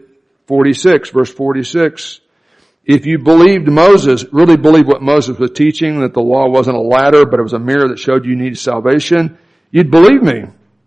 46, verse 46. If you believed Moses, really believed what Moses was teaching, that the law wasn't a ladder, but it was a mirror that showed you needed salvation, you'd believe me.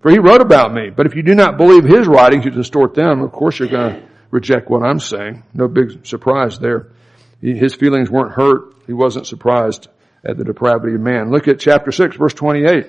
For he wrote about me. But if you do not believe his writings, you distort them, of course you're going to reject what I'm saying. No big surprise there. His feelings weren't hurt. He wasn't surprised at the depravity of man. Look at chapter 6, verse 28.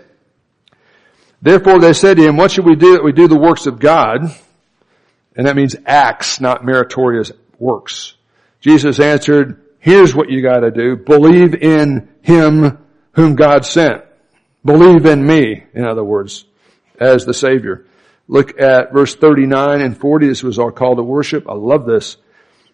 Therefore they said to him, what should we do that we do the works of God? And that means acts, not meritorious works. Jesus answered, here's what you gotta do. Believe in Him whom God sent. Believe in me, in other words, as the Savior. Look at verse 39 and 40. This was our call to worship. I love this.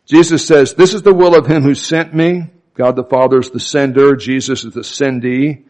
Jesus says, this is the will of Him who sent me. God the Father is the sender. Jesus is the sendee.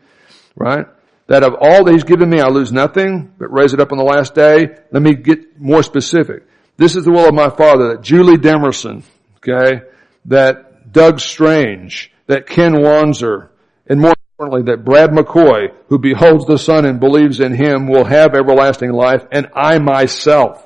Right? That of all that He's given me, I lose nothing, but raise it up on the last day. Let me get more specific. This is the will of my Father, that Julie Demerson, okay, that Doug Strange, that Ken Wanzer, and more importantly, that Brad McCoy, who beholds the Son and believes in Him, will have everlasting life, and I myself.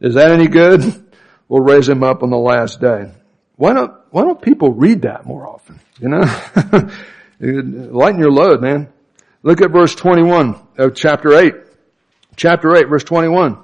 Is that any good? We'll raise him up on the last day. Why don't, why don't people read that more often? You know? Lighten your load, man. Look at verse 21 of chapter 8. Chapter 8, verse 21.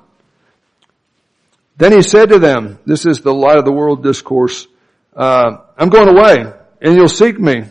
Then he said to them, this is the light of the world discourse, uh, I'm going away and you'll seek me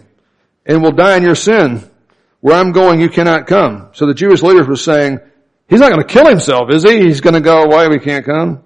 and will die in your sin. Where I'm going, you cannot come. So the Jewish leaders were saying, he's not going to kill himself, is he? He's going to go away. We can't come.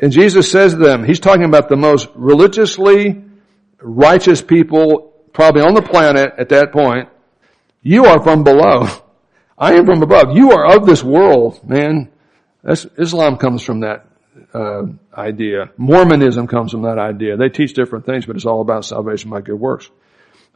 And Jesus says to them, he's talking about the most religiously righteous people probably on the planet at that point. You are from below. I am from above. You are of this world, man. That's, Islam comes from that uh, idea. Mormonism comes from that idea. They teach different things, but it's all about salvation by good works.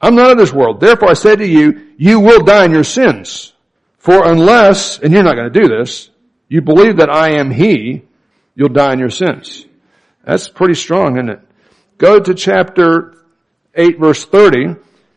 I'm not of this world. Therefore I say to you, you will die in your sins. For unless, and you're not going to do this, you believe that I am He, you'll die in your sins. That's pretty strong, isn't it? Go to chapter 8 verse 30.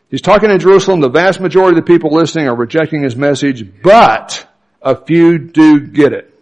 He's talking in Jerusalem. The vast majority of the people listening are rejecting his message, but a few do get it.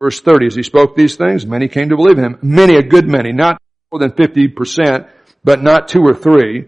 Verse 30, as he spoke these things, many came to believe him. Many, a good many, not more than 50%, but not two or three,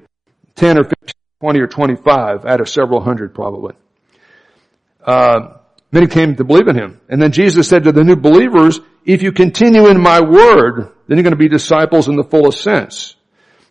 10 or 15, 20 or 25 out of several hundred probably. Uh, many came to believe in him. And then Jesus said to the new believers, if you continue in my word, then you're going to be disciples in the fullest sense.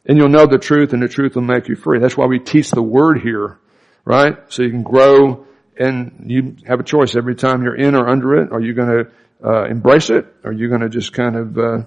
And you'll know the truth and the truth will make you free. That's why we teach the word here, right? So you can grow and you have a choice every time you're in or under it. Are you going to uh, embrace it? Or are you going to just kind of uh,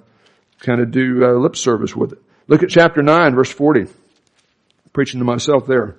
kind of do uh, lip service with it? Look at chapter nine, verse forty. Preaching to myself there.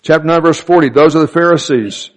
Chapter nine, verse forty. Those are the Pharisees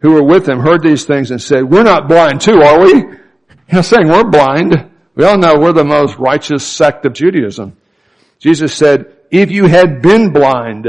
who were with him heard these things and said, "We're not blind too, are we?" He's saying we're blind. We all know we're the most righteous sect of Judaism. Jesus said, "If you had been blind."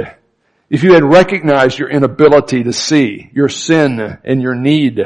If you had recognized your inability to see, your sin and your need,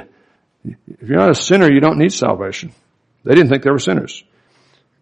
If you're not a sinner, you don't need salvation. They didn't think they were sinners.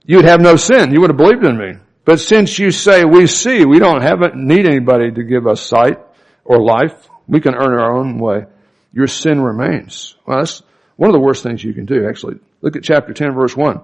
You would have no sin. You would have believed in me. But since you say we see, we don't have it, need anybody to give us sight or life. We can earn our own way. Your sin remains. Well, that's one of the worst things you can do, actually. Look at chapter 10 verse 1.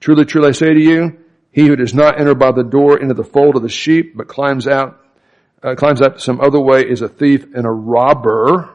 Truly, truly I say to you, he who does not enter by the door into the fold of the sheep, but climbs out, uh, climbs out some other way is a thief and a robber.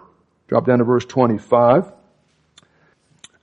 Drop down to verse 25.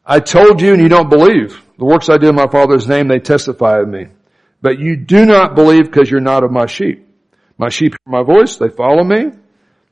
I told you and you don't believe. The works I do in my Father's name, they testify of me. But you do not believe because you're not of my sheep. My sheep hear my voice, they follow me.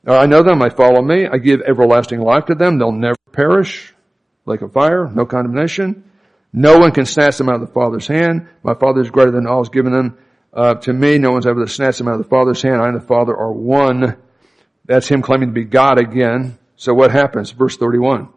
I know them, they follow me. I give everlasting life to them. They'll never perish. Like a fire, no condemnation. No one can snatch them out of the Father's hand. My Father is greater than all has given them uh, to me. No one's able to snatch them out of the Father's hand. I and the Father are one. That's him claiming to be God again. So what happens? Verse 31.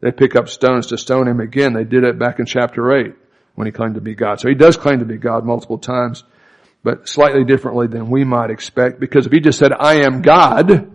They pick up stones to stone him again. They did it back in chapter 8 when he claimed to be God. So he does claim to be God multiple times, but slightly differently than we might expect because if he just said, I am God,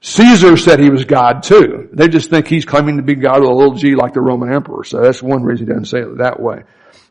Caesar said he was God too. They just think he's claiming to be God with a little g like the Roman emperor. So that's one reason he doesn't say it that way.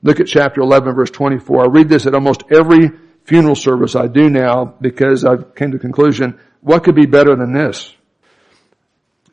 Look at chapter 11 verse 24. I read this at almost every funeral service I do now because I came to the conclusion, what could be better than this?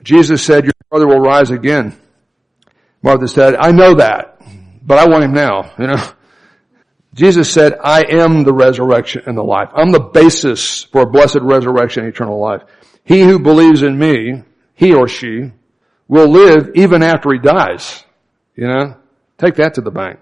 Jesus said, your brother will rise again. Martha said, I know that, but I want him now, you know. Jesus said, I am the resurrection and the life. I'm the basis for a blessed resurrection and eternal life. He who believes in me, he or she, will live even after he dies. You know? Take that to the bank.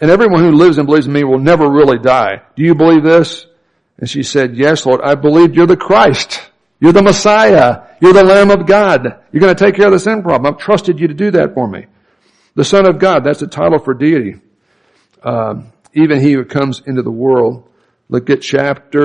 And everyone who lives and believes in me will never really die. Do you believe this? And she said, yes, Lord, I believe you're the Christ. You're the Messiah. You're the Lamb of God. You're going to take care of the sin problem. I've trusted you to do that for me. The Son of God, that's a title for deity. Um, even he who comes into the world. Look at chapter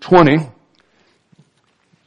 20.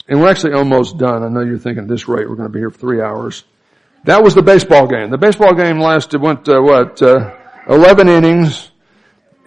And we're actually almost done. I know you're thinking at this rate we're going to be here for three hours. That was the baseball game. The baseball game lasted, went, uh, what, uh, 11 innings.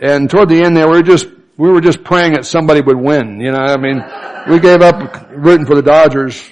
And toward the end there, we were just, we were just praying that somebody would win. You know, I mean, we gave up rooting for the Dodgers.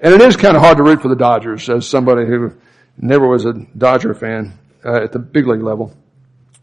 And it is kind of hard to root for the Dodgers as somebody who never was a Dodger fan uh, at the big league level.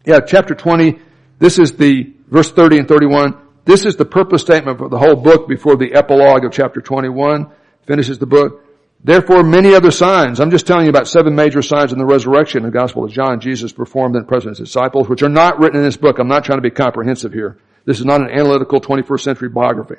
Yeah, chapter 20, this is the verse 30 and 31. This is the purpose statement for the whole book before the epilogue of chapter 21 finishes the book. Therefore, many other signs. I'm just telling you about seven major signs in the resurrection in the Gospel of John Jesus performed in presence of his disciples, which are not written in this book. I'm not trying to be comprehensive here. This is not an analytical 21st century biography.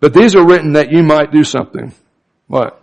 But these are written that you might do something. What?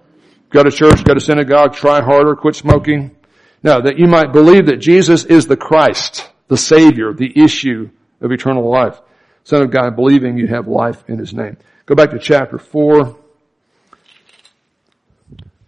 Go to church, go to synagogue, try harder, quit smoking. No, that you might believe that Jesus is the Christ, the Savior, the issue of eternal life. Son of God, believing you have life in His name. Go back to chapter 4.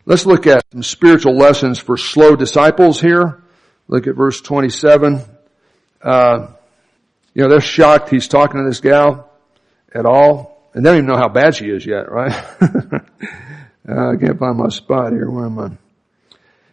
Let's look at some spiritual lessons for slow disciples here. Look at verse 27. Uh, you know, they're shocked he's talking to this gal at all. And they don't even know how bad she is yet, right? uh, I can't find my spot here. Where am I?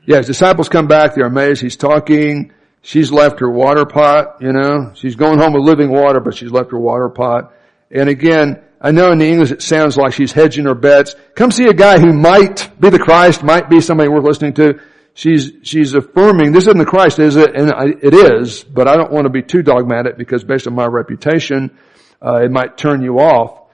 Yeah, his disciples come back. They're amazed. He's talking. She's left her water pot, you know. She's going home with living water, but she's left her water pot. And again, I know in the English it sounds like she's hedging her bets. Come see a guy who might be the Christ, might be somebody worth listening to. She's, she's affirming, this isn't the Christ, is it? And I, it is, but I don't want to be too dogmatic because based on my reputation, uh, it might turn you off.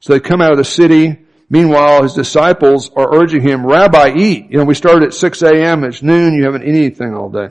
So they come out of the city. Meanwhile, his disciples are urging him, Rabbi, eat. You know, we started at 6 a.m. It's noon. You haven't eaten anything all day.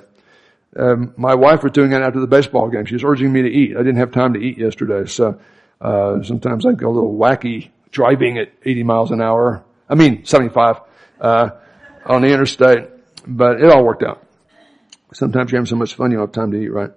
Um, my wife was doing that after the baseball game. She was urging me to eat. I didn't have time to eat yesterday, so uh, sometimes I go a little wacky driving at 80 miles an hour. I mean 75 uh, on the interstate, but it all worked out. Sometimes you're having so much fun you don't have time to eat, right?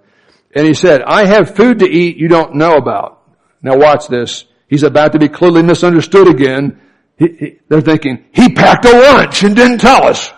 And he said, "I have food to eat you don't know about." Now watch this. He's about to be clearly misunderstood again. He, he, they're thinking he packed a lunch and didn't tell us.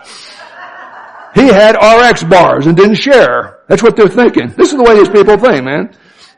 He had RX bars and didn't share. That's what they're thinking. This is the way these people think, man.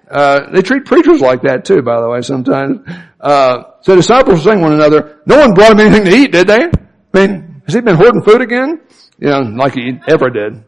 Uh, they treat preachers like that too, by the way, sometimes. Uh, so disciples saying one another, no one brought him anything to eat, did they? I mean, has he been hoarding food again? You know, like he ever did.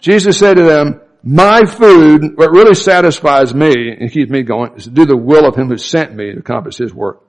Jesus said to them, my food, what really satisfies me and keeps me going is to do the will of him who sent me to accomplish his work.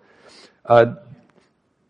Uh,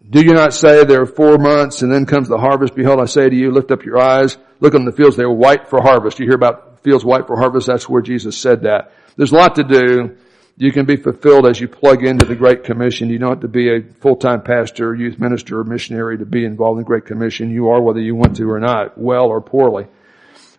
Do you not say there are four months and then comes the harvest? Behold, I say to you, lift up your eyes, look on the fields, they are white for harvest. You hear about fields white for harvest? That's where Jesus said that. There's a lot to do. You can be fulfilled as you plug into the Great Commission. You don't have to be a full-time pastor, youth minister, or missionary to be involved in the Great Commission. You are whether you want to or not, well or poorly.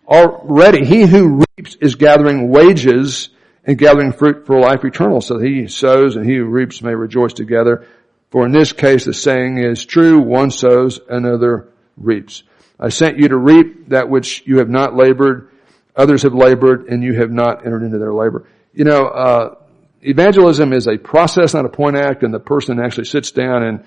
Already, he who reaps is gathering wages and gathering fruit for life eternal. So he sows and he who reaps may rejoice together. For in this case the saying is true, one sows, another reaps. I sent you to reap that which you have not labored, others have labored, and you have not entered into their labor. You know, uh, evangelism is a process, not a point act, and the person actually sits down and,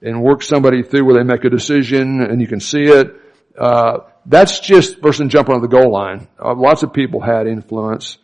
and works somebody through where they make a decision and you can see it. Uh, that's just person jumping on the goal line. Uh, lots of people had influence.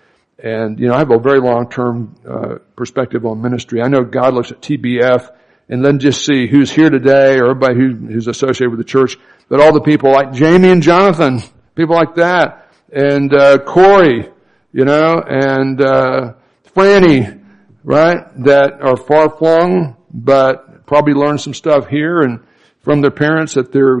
And, you know, I have a very long-term uh, perspective on ministry. I know God looks at TBF and then just see who's here today or everybody who, who's associated with the church, but all the people like Jamie and Jonathan, people like that, and uh, Corey, you know, and uh, Franny, right, that are far flung, but probably learned some stuff here and from their parents that they're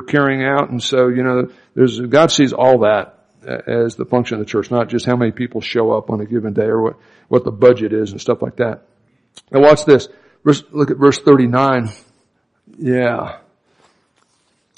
carrying out, and so you know, there's God sees all that as the function of the church, not just how many people show up on a given day or what what the budget is and stuff like that. Now watch this. Look at verse 39. Yeah.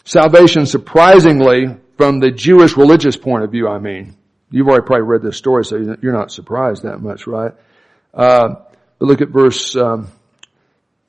Salvation surprisingly from the Jewish religious point of view, I mean. You've already probably read this story, so you're not surprised that much, right? Uh, but look at verse um,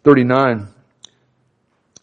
39.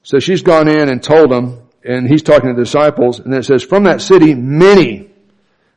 So she's gone in and told them, and he's talking to the disciples, and it says, from that city, many,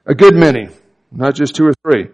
a good many, not just two or three,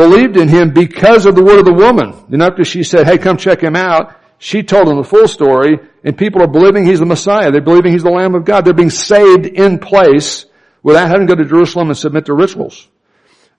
believed in him because of the word of the woman. And after she said, hey, come check him out, she told them the full story, and people are believing he's the Messiah. They're believing he's the Lamb of God. They're being saved in place without having to go to Jerusalem and submit to rituals.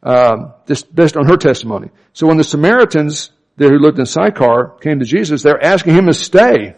Um, just based on her testimony. So when the Samaritans there who lived in Sychar came to Jesus, they're asking him to stay.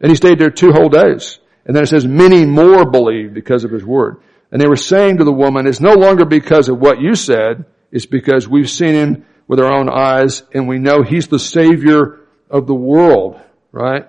And he stayed there two whole days. And then it says many more believed because of his word. And they were saying to the woman, it's no longer because of what you said, it's because we've seen him with our own eyes and we know he's the savior of the world, right?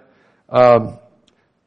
Um,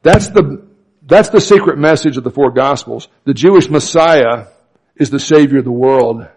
that's the that's the secret message of the four gospels. The Jewish Messiah is the savior of the world.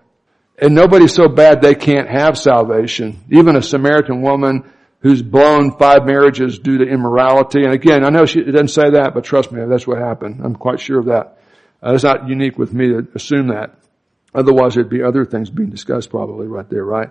And nobody's so bad they can't have salvation. Even a Samaritan woman who's blown five marriages due to immorality. And again, I know she, doesn't say that, but trust me, that's what happened. I'm quite sure of that. Uh, it's not unique with me to assume that. Otherwise there'd be other things being discussed probably right there, right?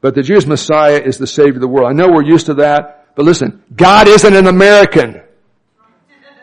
But the Jewish Messiah is the Savior of the world. I know we're used to that, but listen, God isn't an American.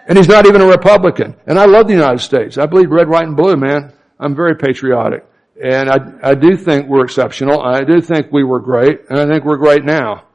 And He's not even a Republican. And I love the United States. I believe red, white, and blue, man. I'm very patriotic. And I, I do think we're exceptional. I do think we were great, and I think we're great now.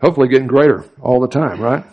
Hopefully getting greater all the time, right?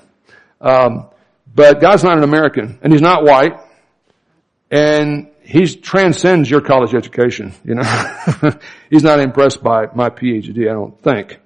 Um, but God's not an American, and He's not white, and he transcends your college education, you know. He's not impressed by my PhD, I don't think.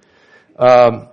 Um,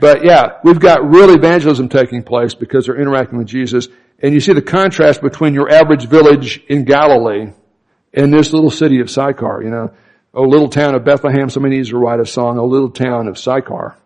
but yeah, we've got real evangelism taking place because they're interacting with Jesus. And you see the contrast between your average village in Galilee and this little city of Sychar, you know. Oh, little town of Bethlehem, somebody needs to write a song, oh, little town of Sychar.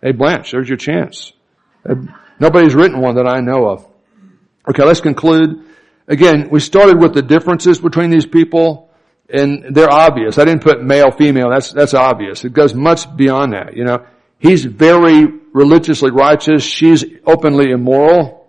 Hey, Blanche, there's your chance. Nobody's written one that I know of. Okay, let's conclude. Again, we started with the differences between these people, and they're obvious. I didn't put male, female. That's that's obvious. It goes much beyond that. You know, he's very religiously righteous. She's openly immoral,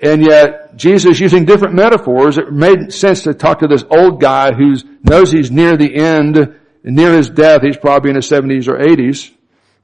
and yet Jesus, using different metaphors, it made sense to talk to this old guy who knows he's near the end, near his death. He's probably in his seventies or eighties,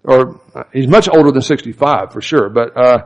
or he's much older than sixty-five for sure. But uh,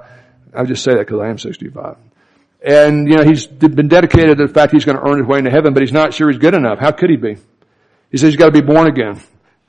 I just say that because I am sixty-five. And, you know, he's been dedicated to the fact he's going to earn his way into heaven, but he's not sure he's good enough. How could he be? He says he's got to be born again.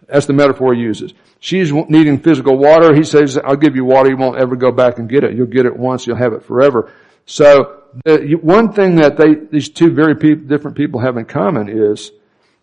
That's the metaphor he uses. She's needing physical water. He says, I'll give you water. You won't ever go back and get it. You'll get it once. You'll have it forever. So the, one thing that they, these two very pe- different people have in common is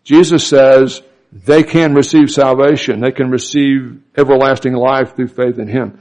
Jesus says they can receive salvation. They can receive everlasting life through faith in Him.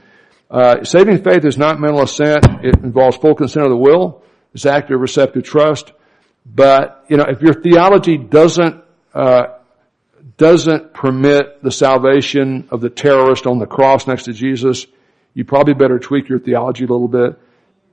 Uh, saving faith is not mental assent. It involves full consent of the will. It's active receptive trust. But, you know, if your theology doesn't, uh, doesn't permit the salvation of the terrorist on the cross next to Jesus, you probably better tweak your theology a little bit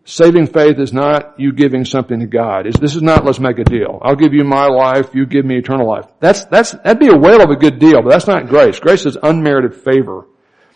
Saving faith is not you giving something to God. It's, this is not let's make a deal. I'll give you my life, you give me eternal life. That's, that's, that'd be a whale of a good deal, but that's not grace. Grace is unmerited favor.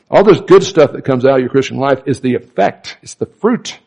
All this good stuff that comes out of your Christian life is the effect. It's the fruit.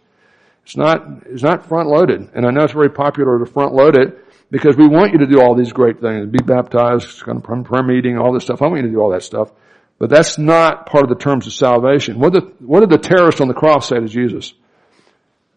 It's not, it's not front loaded. And I know it's very popular to front load it because we want you to do all these great things. Be baptized, come to prayer meeting, all this stuff. I want you to do all that stuff. But that's not part of the terms of salvation. What did, what did the terrorist on the cross say to Jesus?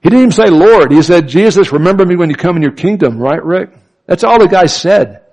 He didn't even say Lord. He said, Jesus, remember me when you come in your kingdom, right, Rick? That's all the guy said.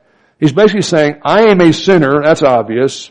He's basically saying, I am a sinner. That's obvious.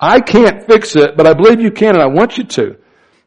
I can't fix it, but I believe you can and I want you to.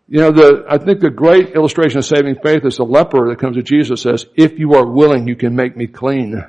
You know, the, I think the great illustration of saving faith is the leper that comes to Jesus says, if you are willing, you can make me clean.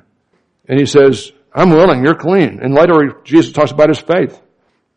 And he says, I'm willing, you're clean. And later Jesus talks about his faith.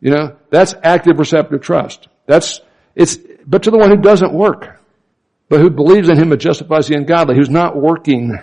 You know, that's active receptive trust. That's, it's, but to the one who doesn't work but who believes in him but justifies the ungodly, who's not working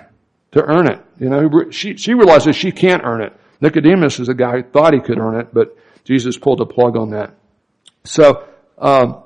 to earn it. You know, she, she realizes she can't earn it. Nicodemus is a guy who thought he could earn it, but Jesus pulled a plug on that. So, um,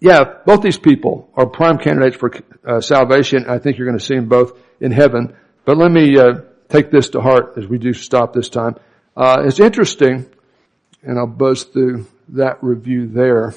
yeah, both these people are prime candidates for uh, salvation. I think you're going to see them both in heaven. But let me uh, take this to heart as we do stop this time. Uh, it's interesting, and I'll buzz through that review there.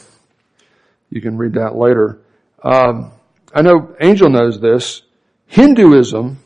You can read that later. Um, I know Angel knows this, Hinduism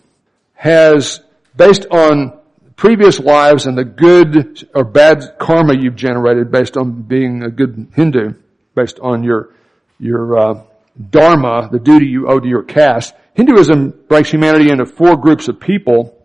has, based on previous lives and the good or bad karma you've generated based on being a good Hindu, based on your, your, uh, dharma, the duty you owe to your caste. Hinduism breaks humanity into four groups of people,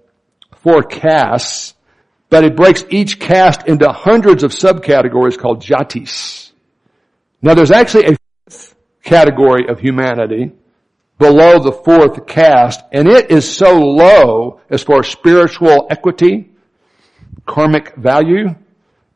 four castes, but it breaks each caste into hundreds of subcategories called jatis. Now there's actually a fifth category of humanity, below the fourth caste, and it is so low as far as spiritual equity, karmic value,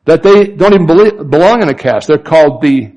that they don't even belong in a caste. They're called the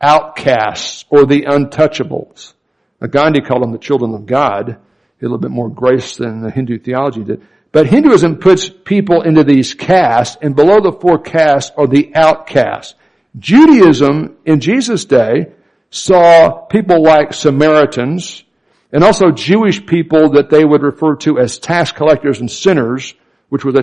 outcasts or the untouchables. Now, Gandhi called them the children of God. a little bit more grace than the Hindu theology did. But Hinduism puts people into these castes, and below the four castes are the outcasts. Judaism in Jesus' day saw people like Samaritans and also Jewish people that they would refer to as tax collectors and sinners, which was a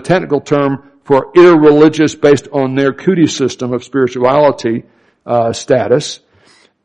technical term for irreligious based on their Kudi system of spirituality uh, status.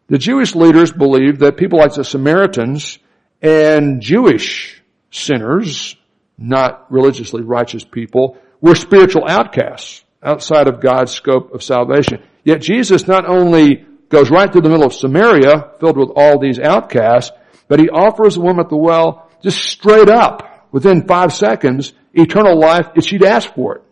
The Jewish leaders believed that people like the Samaritans and Jewish sinners, not religiously righteous people, were spiritual outcasts outside of God's scope of salvation. Yet Jesus not only goes right through the middle of Samaria, filled with all these outcasts, but he offers the woman at the well just straight up, within five seconds, eternal life if she'd ask for it.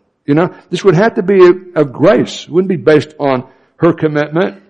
You know, this would have to be a grace. It wouldn't be based on her commitment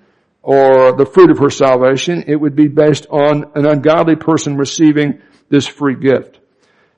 or the fruit of her salvation. It would be based on an ungodly person receiving this free gift.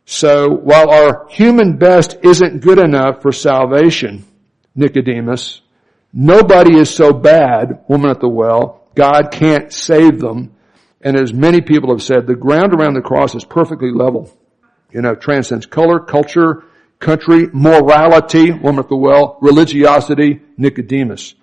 So while our human best isn't good enough for salvation, Nicodemus, Nobody is so bad, woman at the well, God can't save them. And as many people have said, the ground around the cross is perfectly level. You know, transcends color, culture, country, morality, woman at the well, religiosity, Nicodemus.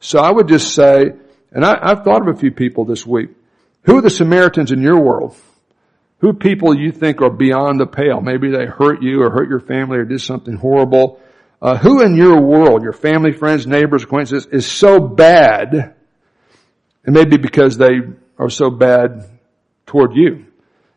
So I would just say, and I, have thought of a few people this week. Who are the Samaritans in your world? Who people you think are beyond the pale? Maybe they hurt you or hurt your family or did something horrible. Uh, who in your world, your family, friends, neighbors, acquaintances, is so bad, and maybe because they are so bad toward you,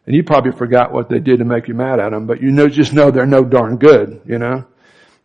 and you probably forgot what they did to make you mad at them, but you know, just know they're no darn good, you know,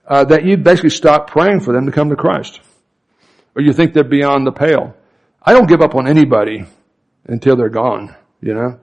uh, that you basically stop praying for them to come to Christ, or you think they're beyond the pale. I don't give up on anybody until they're gone, you know,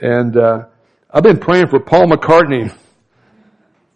and uh, I've been praying for Paul McCartney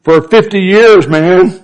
for 50 years, man.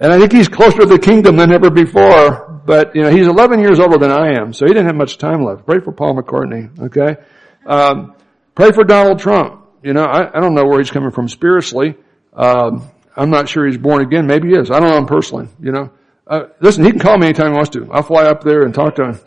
And I think he's closer to the kingdom than ever before. But, you know, he's 11 years older than I am, so he didn't have much time left. Pray for Paul McCartney, okay? Um, pray for Donald Trump. You know, I, I, don't know where he's coming from spiritually. Um, I'm not sure he's born again. Maybe he is. I don't know him personally, you know. Uh, listen, he can call me anytime he wants to. I'll fly up there and talk to him.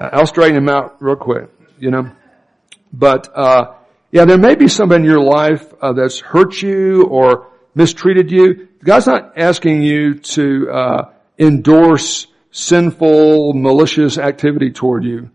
I'll straighten him out real quick, you know. But, uh, yeah, there may be somebody in your life uh, that's hurt you or mistreated you. God's not asking you to uh, endorse sinful, malicious activity toward you,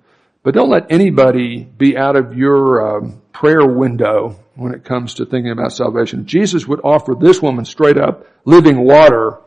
But don't let anybody be out of your um, prayer window when it comes to thinking about salvation. Jesus would offer this woman straight up living water.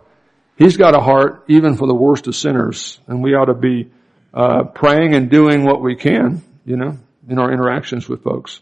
He's got a heart even for the worst of sinners, and we ought to be uh, praying and doing what we can, you know, in our interactions with folks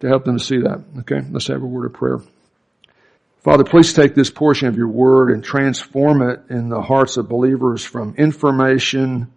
to help them to see that. Okay, let's have a word of prayer. Father, please take this portion of your word and transform it in the hearts of believers from information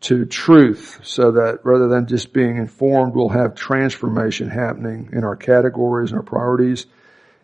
to truth so that rather than just being informed, we'll have transformation happening in our categories and our priorities.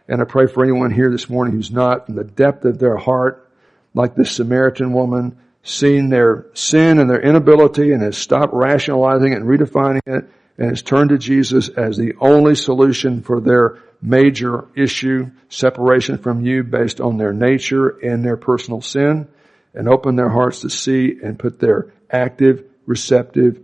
And I pray for anyone here this morning who's not in the depth of their heart, like this Samaritan woman, seen their sin and their inability and has stopped rationalizing it and redefining it and has turned to Jesus as the only solution for their major issue, separation from you based on their nature and their personal sin, and open their hearts to see and put their active, receptive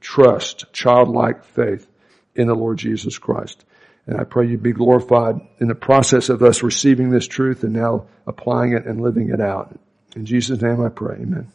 trust, childlike faith in the Lord Jesus Christ. And I pray you be glorified in the process of us receiving this truth and now applying it and living it out. In Jesus' name I pray. Amen.